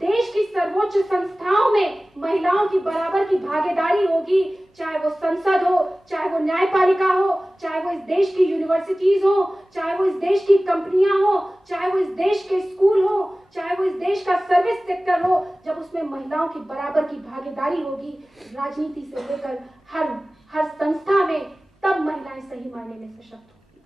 देश की सर्वोच्च संस्थाओं में महिलाओं की बराबर की भागीदारी होगी। चाहे वो संसद हो, चाहे वो न्यायपालिका हो, चाहे वो इस देश की यूनिवर्सिटीज हो, चाहे वो इस देश की कंपनियाँ हो, चाहे वो इस देश के स्कूल हो, चाहे वो इस देश का सर्विस सेक्टर हो, जब उसमें महिलाओं की बराबर की भागीदारी होगी। राजनीति से लेकर हर हर संस्था में तब महिलाएँ सही मायने में सशक्त होगी।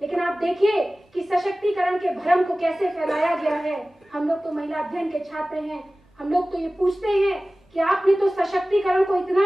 लेकिन आप देखिए कि सशक्तिकरण के भ्रम को कैसे फैलाया गया है। लोग तो महिला अध्ययन के छात्र हैं। हम लोग तो ये पूछते हैं कि आपने तो सशक्तिकरण को इतना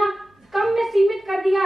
कम में सीमित कर दिया।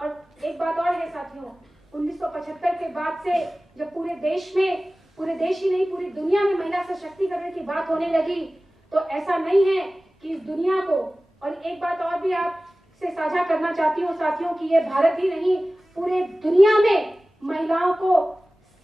और एक बात और है साथियों 1975 के बाद से जब पूरे देश में, पूरे देश ही नहीं, पूरी दुनिया में महिला सशक्तिकरण की बात होने लगी तो ऐसा नहीं है कि इस दुनिया को, और एक बात और भी आपसे साझा करना चाहती हूँ साथियों की ये भारत ही नहीं, पूरे दुनिया में महिलाओं को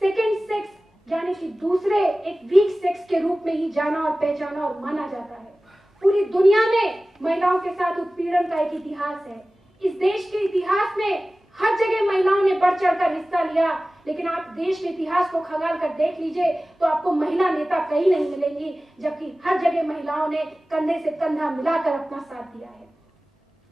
सेकेंड सेक्स यानी कि दूसरे एक वीक सेक्स के रूप में ही जाना और पहचाना और माना जाता है। पूरी दुनिया में महिलाओं के साथ उत्पीड़न का एक इतिहास है। इस देश के इतिहास में हर जगह महिलाओं ने बढ़ चढ़कर हिस्सा लिया, लेकिन आप देश के इतिहास को खंगाल कर देख लीजिए तो आपको महिला नेता कहीं नहीं मिलेंगी, जबकि हर जगह महिलाओं ने कंधे से कंधा मिलाकर अपना साथ दिया है।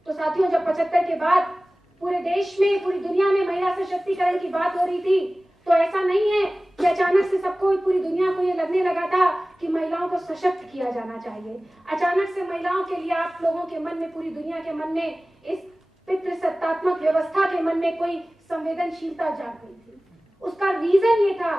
तो साथियों, जब पचहत्तर के बाद पूरे देश में, पूरी दुनिया में महिला सशक्तिकरण की बात हो रही थी तो ऐसा नहीं है कि अचानक से सबको पूरी दुनिया को ये लगने लगा था कि महिलाओं को सशक्त किया जाना चाहिए। अचानक से महिलाओं के लिए आप लोगों के मन में, पूरी दुनिया के मन में, इस पितृ सत्तात्मक व्यवस्था के मन में कोई संवेदनशीलता जाग गई थी। उसका रीजन ये था,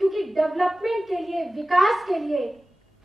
क्योंकि डेवलपमेंट के लिए, विकास के लिए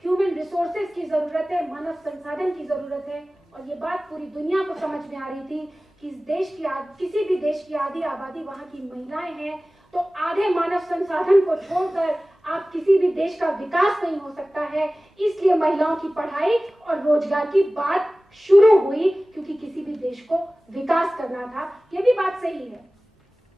ह्यूमन रिसोर्सेज की ज़रूरत है, मानव संसाधन की ज़रूरत है, और ये बात पूरी दुनिया को समझ में आ रही थी कि देश की किसी भी देश की आधी आबादी वहाँ की महिलाएँ हैं तो आधे मानव संसाधन को छोड़कर आप किसी भी देश का विकास नहीं हो सकता है। इसलिए महिलाओं की पढ़ाई और रोज़गार की बात शुरू हुई, क्योंकि किसी भी देश को विकास करना था। यह भी बात सही है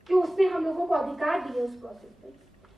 कि उसने हम लोगों को अधिकार दिए उस प्रोसेस में।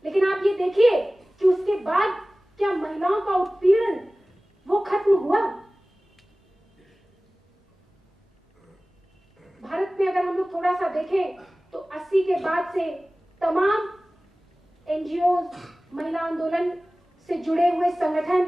लेकिन आप ये देखिए कि उसके बाद क्या महिलाओं का उत्पीड़न वो खत्म हुआ? भारत में अगर हम लोग थोड़ा सा देखें तो 80 के बाद से तमाम एनजीओ महिला आंदोलन से जुड़े हुए संगठन,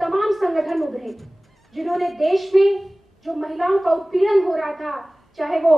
तमाम संगठन उभरे, जिन्होंने देश में जो महिलाओं का उत्पीड़न हो रहा था, चाहे वो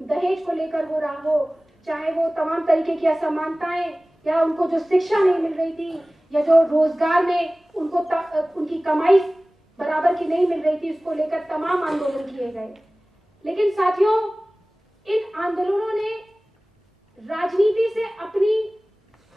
दहेज को लेकर हो रहा हो, चाहे वो तमाम तरीके की असमानताएँ या उनको जो शिक्षा नहीं मिल रही थी, या जो रोज़गार में उनको उनकी कमाई बराबर की नहीं मिल रही थी, उसको लेकर तमाम आंदोलन किए गए। लेकिन साथियों, इन आंदोलनों ने राजनीति से अपनी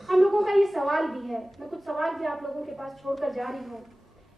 हम लोगों का ये सवाल भी है, मैं कुछ सवाल भी आप लोगों के पास छोड़कर जा रही हूँ।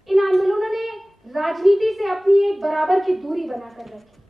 इन आंदोलनों ने राजनीति से अपनी एक बराबर की दूरी बनाकर रखी।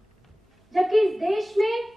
जबकि इस देश में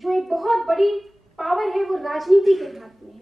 जो एक बहुत बड़ी पावर है, वो राजनीति के हाथ में है।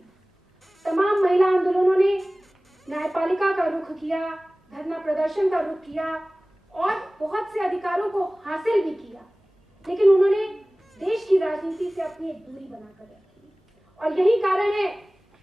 तमाम महिला आंदोलनों ने न्यायपालिका का रुख किया, धरना प्रदर्शन का रुख किया और बहुत से अधिकारों को हासिल भी किया। लेकिन उन्होंने देश की राजनीति से अपनी एक दूरी बनाकर रखी। और यही कारण है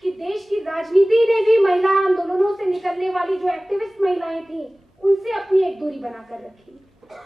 कि देश की राजनीति ने भी महिला आंदोलनों से निकलने वाली जो एक्टिविस्ट महिलाएँ थी, उनसे अपनी एक दूरी बनाकर रखी।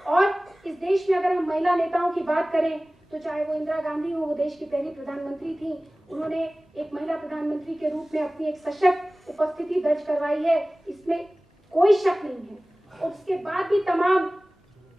और इस देश में अगर हम महिला नेताओं की बात करें तो चाहे वो इंदिरा गांधी हो, वो देश की पहली प्रधानमंत्री थी, उन्होंने एक महिला प्रधानमंत्री के रूप में अपनी एक सशक्त उपस्थिति दर्ज करवाई है। इसमें कोई शक नहीं है। और उसके बाद भी तमाम,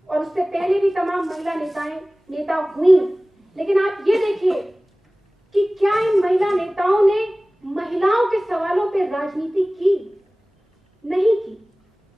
और उससे पहले भी तमाम महिला नेताएँ, नेता हुई। लेकिन आप ये देखिए कि क्या इन महिला नेताओं ने महिलाओं के सवालों पर राजनीति की? नहीं की।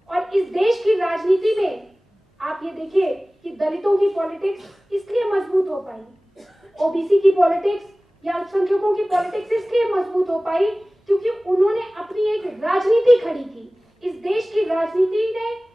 और इस देश की राजनीति में आप ये देखिए कि दलितों की पॉलिटिक्स इसलिए मज़बूत हो पाई। ओबीसी की पॉलिटिक्स या अल्पसंख्यकों की पॉलिटिक्स इसलिए मज़बूत हो पाई क्योंकि उन्होंने अपनी एक राजनीति खड़ी की। इस देश की राजनीति ने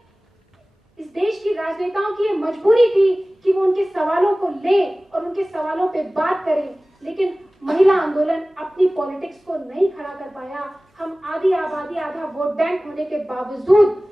इस देश की राजनेताओं की यह मजबूरी थी कि वो उनके सवालों को ले और उनके सवालों पे बात करें। लेकिन महिला आंदोलन अपनी पॉलिटिक्स को नहीं खड़ा कर पाया। हम आधी आबादी, आधा वोट बैंक होने के बावजूद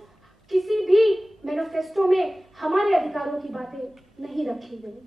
किसी भी मैनिफेस्टो में हमारे अधिकारों की बातें नहीं रखी गई।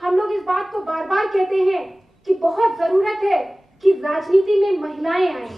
हम लोग इस बात को बार बार कहते हैं कि बहुत ज़रूरत है कि राजनीति में महिलाएँ आए।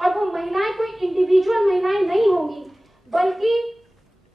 और वो महिलाएँ कोई इंडिविजुअल महिलाएँ नहीं होंगी, बल्कि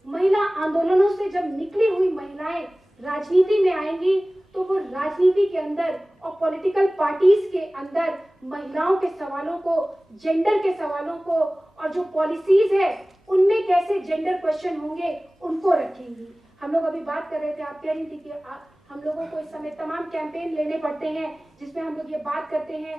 महिला आंदोलनों से जब निकली हुई महिलाएँ राजनीति में आएँगी तो वो राजनीति के अंदर और पॉलिटिकल पार्टीज़ के अंदर महिलाओं के सवालों को जेंडर के सवालों को और जो पॉलिसीज़ है उनमें कैसे जेंडर क्वेश्चन होंगे उनको रखेंगी। हम लोग अभी बात कर रहे थे आप कह रही थी कि आ, हम लोगों को इस समय तमाम कैंपेन लेने पड़ते हैं जिसमें हम लोग ये बात करते हैं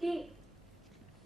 कि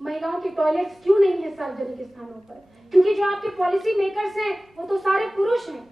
महिलाओं के टॉयलेट्स क्यों नहीं है सार्वजनिक स्थानों पर? क्योंकि जो आपके पॉलिसी मेकर्स हैं, वो तो सारे पुरुष हैं।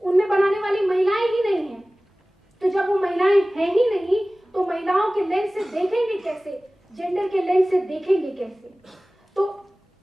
उनमें बनाने वाली महिलाएँ ही नहीं है। तो जब वो महिलाएँ हैं ही नहीं तो महिलाओं के लेंस से देखेंगे कैसे? जेंडर के लेंस से देखेंगे कैसे? तो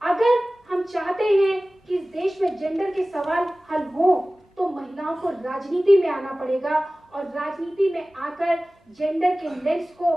अगर हम चाहते हैं कि इस देश में जेंडर के सवाल हल हो तो महिलाओं को राजनीति में आना पड़ेगा और राजनीति में आकर जेंडर के लेंस को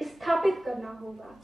स्थापित करना होगा।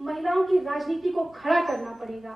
महिलाओं की राजनीति को खड़ा करना पड़ेगा।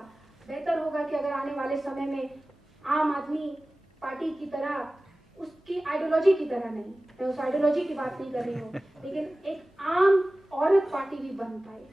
बेहतर होगा कि अगर आने वाले समय में आम आदमी पार्टी की तरह उसकी आइडियोलॉजी की तरह नहीं। मैं उस आइडियोलॉजी की बात नहीं कर रही हूँ लेकिन एक आम औरत पार्टी भी बन पाए।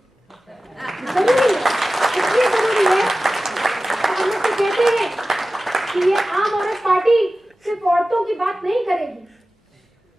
ज़रूरी है। इसलिए ज़रूरी है हम लोग तो कहते हैं कि ये आम औरत पार्टी सिर्फ़ औरतों की बात नहीं करेगी।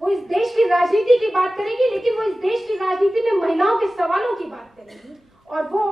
वो इस देश की राजनीति की बात करेगी लेकिन वो इस देश की राजनीति में महिलाओं के सवालों की बात करेगी। और वो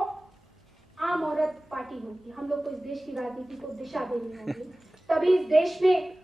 आम औरत पार्टी होगी हम लोग को इस देश की राजनीति को दिशा देनी होगी। तभी इस देश में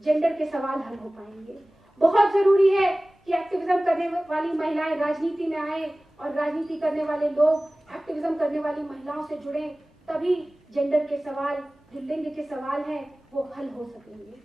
जेंडर के सवाल हल हो पाएँगे। बहुत ज़रूरी है कि एक्टिविज्म करने वाली महिलाएँ राजनीति में आए और राजनीति करने वाले लोग एक्टिविज्म करने वाली महिलाओं से जुड़े तभी जेंडर के सवाल जो लिंग के सवाल हैं वो हल हो सकेंगे।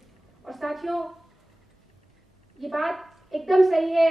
और साथियों ये बात एकदम सही है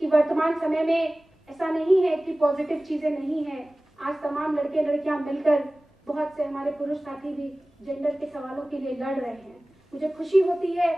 कि वर्तमान समय में ऐसा नहीं है कि पॉजिटिव चीज़ें नहीं है। आज तमाम लड़के लड़कियाँ मिलकर बहुत से हमारे पुरुष साथी भी जेंडर के सवालों के लिए लड़ रहे हैं। मुझे खुशी होती है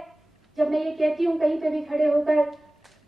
जब मैं ये कहती हूँ, कहीं पे भी खड़े होकर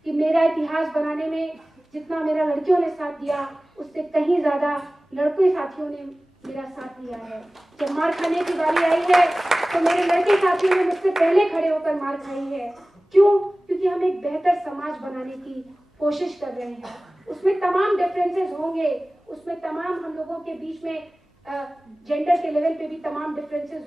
कि मेरा इतिहास बनाने में जितना मेरा लड़कियों ने साथ दिया, उससे कहीं ज़्यादा लड़कों साथियों ने मेरा साथ दिया है। जब मार खाने की बारी आई है तो मेरे लड़के साथियों ने मुझसे पहले खड़े होकर मार खाई है। क्यों? क्योंकि हम एक बेहतर समाज बनाने की कोशिश कर रहे हैं। उसमें तमाम डिफरेंसेस होंगे। उसमें तमाम हम लोगों के बीच में जेंडर के लेवल पे भी तमाम डिफरेंसेस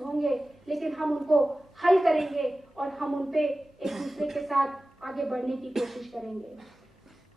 होंगे। लेकिन हम उनको हल करेंगे और हम उन पे एक दूसरे के साथ आगे बढ़ने की कोशिश करेंगे।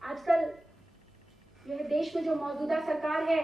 आजकल यह देश में जो मौजूदा सरकार है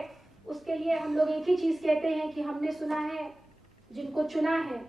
उसके लिए हम लोग एक ही चीज़ कहते हैं कि हमने सुना है जिनको चुना है।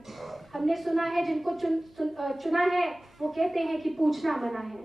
हमने सुना है जिनको चुन, सुन, चुना है वो कहते हैं कि पूछना मना है।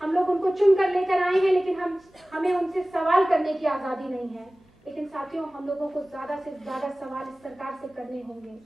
हम लोग उनको चुन कर लेकर आए हैं, लेकिन हम, हमें उनसे सवाल करने की आज़ादी नहीं है। लेकिन साथियों, हम लोगों को ज़्यादा से ज़्यादा सवाल इस सरकार से करने होंगे।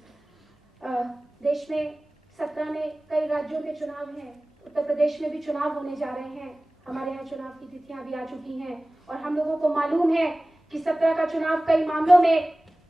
देश में सत्रह में कई राज्यों के चुनाव हैं। उत्तर प्रदेश में भी चुनाव होने जा रहे हैं। हमारे यहाँ चुनाव की तिथियाँ भी आ चुकी हैं। और हम लोगों को मालूम है कि सत्रह का चुनाव कई मामलों में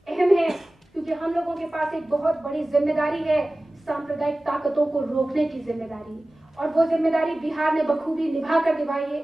अहम है, क्योंकि हम लोगों के पास एक बहुत बड़ी ज़िम्मेदारी है, सांप्रदायिक ताकतों को रोकने की ज़िम्मेदारी। और वो ज़िम्मेदारी बिहार ने बखूबी निभा कर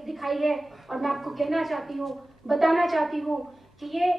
दिखाई है। और मैं आपको कहना चाहती हूँ, बताना चाहती हूँ कि ये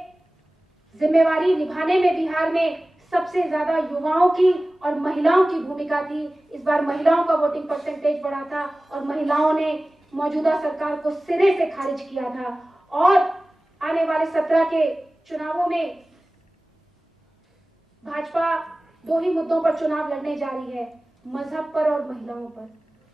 जिम्मेवारी निभाने में बिहार में सबसे ज़्यादा युवाओं की और महिलाओं की भूमिका थी। इस बार महिलाओं का वोटिंग परसेंटेज बढ़ा था और महिलाओं ने मौजूदा सरकार को सिरे से खारिज किया था। और आने वाले सत्रह के चुनावों में भाजपा दो ही मुद्दों पर चुनाव लड़ने जा रही है, मज़हब पर और महिलाओं पर।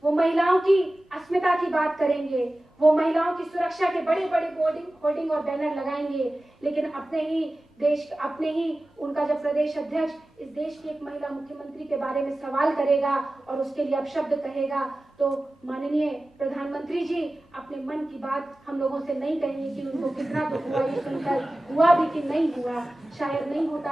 वो महिलाओं की अस्मिता की बात करेंगे, वो महिलाओं की सुरक्षा के बड़े बड़े बोर्डिंग, होर्डिंग और बैनर लगाएँगे, लेकिन अपने ही देश, अपने ही उनका जब प्रदेश अध्यक्ष इस देश की एक महिला मुख्यमंत्री के बारे में सवाल करेगा और उसके लिए अपशब्द कहेगा तो माननीय प्रधानमंत्री जी, अपने मन की बात हम लोगों से नहीं कहेंगे कि उनको कितना तो हुआ, ये सुनकर हुआ भी कि नहीं हुआ, शायद नहीं होता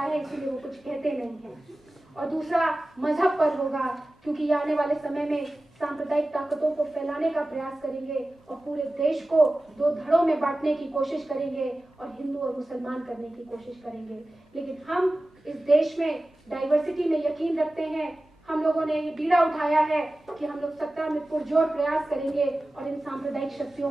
है, इसलिए वो कुछ कहते नहीं है। और दूसरा मज़हब पर होगा, क्योंकि आने वाले समय में सांप्रदायिक ताकतों को फैलाने का प्रयास करेंगे और पूरे देश को दो धड़ों में बांटने की कोशिश करेंगे और हिंदू और मुसलमान करने की कोशिश करेंगे। लेकिन हम इस देश में डाइवर्सिटी में यकीन रखते हैं। हम लोगों ने ये बीड़ा उठाया है कि हम लोग सत्ता में पुरजोर प्रयास करेंगे और इन सांप्रदायिक शक्तियों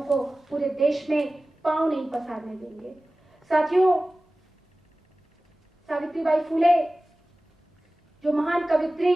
को पूरे देश में पाँव नहीं पसारने देंगे। साथियों, सावित्रीबाई फूले, जो महान कवित्री,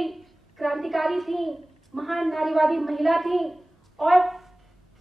क्रांतिकारी थी महान नारीवादी महिला थी और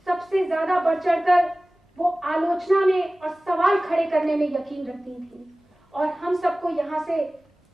सबसे ज़्यादा बढ़ चढ़कर वो आलोचना में और सवाल खड़े करने में यकीन रखती थी। और हम सबको यहाँ से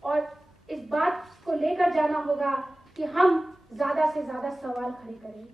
और इस बात को लेकर जाना होगा कि हम ज़्यादा से ज़्यादा सवाल खड़े करें।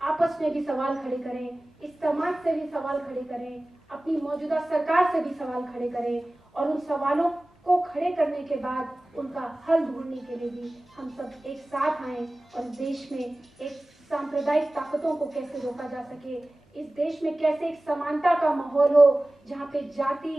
आपस में भी सवाल खड़े करें, इस समाज से भी सवाल खड़े करें, अपनी मौजूदा सरकार से भी सवाल खड़े करें और उन सवालों को खड़े करने के बाद उनका हल ढूँढने के लिए भी हम सब एक साथ आए और देश में एक सांप्रदायिक ताकतों को कैसे रोका जा सके, इस देश में कैसे एक समानता का माहौल हो, जहाँ पे जाति,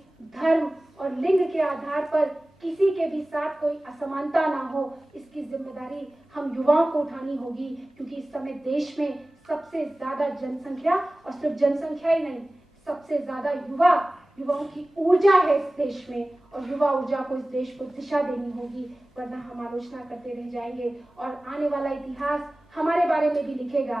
धर्म और लिंग के आधार पर किसी के भी साथ कोई असमानता ना हो, इसकी ज़िम्मेदारी हम युवाओं को उठानी होगी, क्योंकि इस समय देश में सबसे ज़्यादा जनसंख्या, और सिर्फ़ जनसंख्या ही नहीं, सबसे ज़्यादा युवा युवाओं की ऊर्जा है इस देश में और युवा ऊर्जा को इस देश को दिशा देनी होगी, वरना हम आलोचना करते रह जाएँगे। और आने वाला इतिहास हमारे बारे में भी लिखेगा।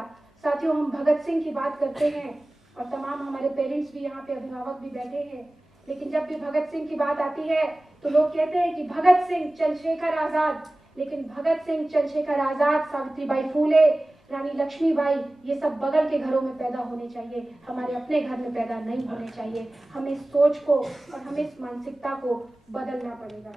साथियों, हम भगत सिंह की बात करते हैं और तमाम हमारे पेरेंट्स भी यहाँ पे अभिभावक भी बैठे हैं। लेकिन जब भी भगत सिंह की बात आती है तो लोग कहते हैं कि भगत सिंह चंद्रशेखर आज़ाद। लेकिन भगत सिंह चंद्रशेखर आज़ाद सावित्रीबाई फूले रानी लक्ष्मीबाई, ये सब बगल के घरों में पैदा होने चाहिए। हमारे अपने घर में पैदा नहीं होने चाहिए। हमें सोच को और हमें इस मानसिकता को बदलना पड़ेगा।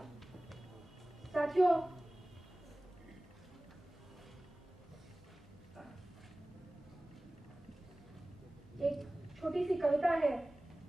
साथियों, एक छोटी सी कविता है।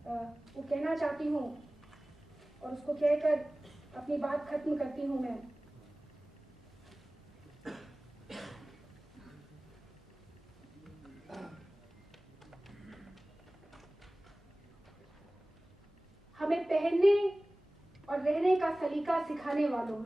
वो कहना चाहती हूँ और उसको कहकर अपनी बात खत्म करती हूँ मैं। हमें पहनने और रहने का सलीका सिखाने वालों,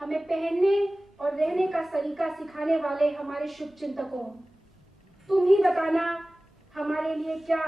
हमें पहनने और रहने का सलीका सिखाने वाले हमारे शुभ चिंतकों तुम ही बताना हमारे लिए क्या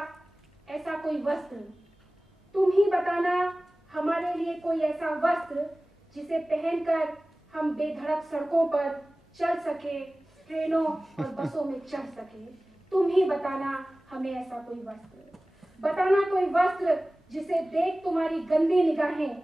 ऐसा कोई वस्त्र? तुम ही बताना हमारे लिए कोई ऐसा वस्त्र जिसे पहनकर हम बेधड़क सड़कों पर चल सके, ट्रेनों और बसों में चढ़ सके? तुम ही बताना हमें ऐसा कोई वस्त्र? बताना कोई वस्त्र जिसे देख तुम्हारी गंदी निगाहें।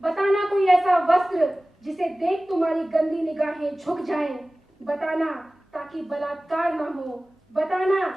बताना कोई ऐसा वस्त्र जिसे देख तुम्हारी गंदी निगाहें झुक जाएँ। बताना ताकि बलात्कार ना हो। बताना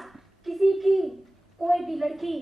किसी की कोई भी लड़की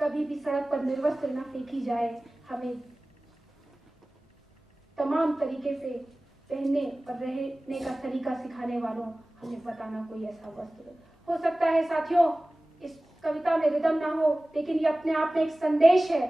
कभी भी सड़क पर निर्वस्त्र न फेंकी जाए। हमें तमाम तरीके से पहनने और रहने का तरीका सिखाने वालों, हमें बताना कोई ऐसा वस्त्र। हो सकता है साथियों कविता में रिदम ना हो लेकिन ये अपने आप में एक संदेश है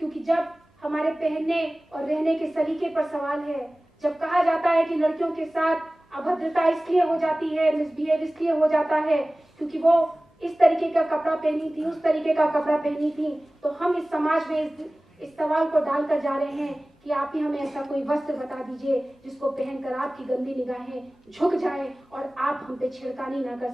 क्योंकि जब हमारे पहनने और रहने के सलीके पर सवाल है जब कहा जाता है कि लड़कियों के साथ अभद्रता इसलिए हो जाती है मिसबिहेव इसलिए हो जाता है क्योंकि वो इस तरीके का कपड़ा पहनी थी उस तरीके का कपड़ा पहनी थी तो हम इस समाज में इस, इस सवाल को डालकर जा रहे हैं। कि आप ही हमें ऐसा कोई वस्त्र बता दीजिए जिसको पहनकर आपकी गंदी निगाहें झुक जाए और आप हम पे छिड़कानी ना कर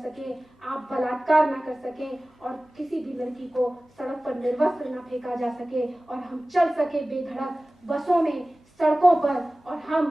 सके, आप बलात्कार ना कर सके और किसी भी लड़की को सड़क पर निर्वस्त्र ना फेंका जा सके और हम चल सके बेधड़क बसों में, सड़कों पर और हम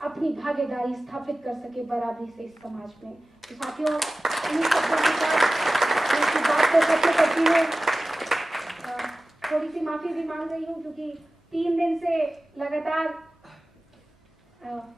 अपनी भागीदारी स्थापित कर सके बराबरी से इस समाज में। तो साथियों बात करती थोड़ी सी माफ़ी भी मांग रही हूँ क्योंकि तीन दिन से लगातार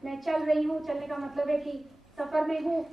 मैं चल रही हूँ। चलने का मतलब है कि सफ़र में हूँ।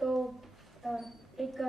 तो एक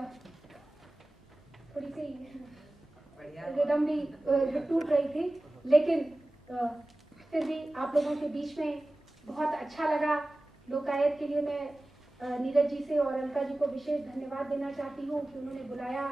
थोड़ी सी रिदम भी टूट रही थी। लेकिन फिर भी आप लोगों के बीच में बहुत अच्छा लगा। लोकायत के लिए मैं नीरज जी से और अलका जी को विशेष धन्यवाद देना चाहती हूँ कि उन्होंने बुलाया।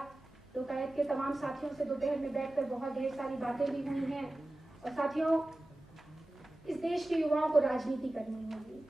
लोकायत के तमाम साथियों से दोपहर में बैठकर बहुत ढेर सारी बातें भी हुई हैं। और साथियों, इस देश के युवाओं को राजनीति करनी होगी।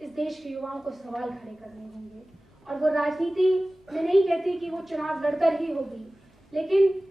इस देश के युवाओं को सवाल खड़े करने होंगे। और वो राजनीति, मैं नहीं कहती कि वो चुनाव लड़कर ही होगी, लेकिन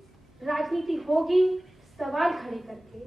राजनीति होगी सवाल खड़े करके।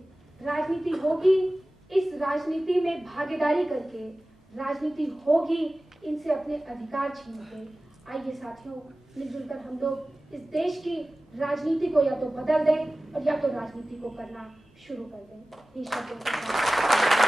राजनीति होगी इस राजनीति में भागीदारी करके। राजनीति होगी इनसे अपने अधिकार छीन के आइए साथियों मिलजुल कर हम लोग इस देश की राजनीति को या तो बदल दें और या तो राजनीति को करना शुरू कर दें।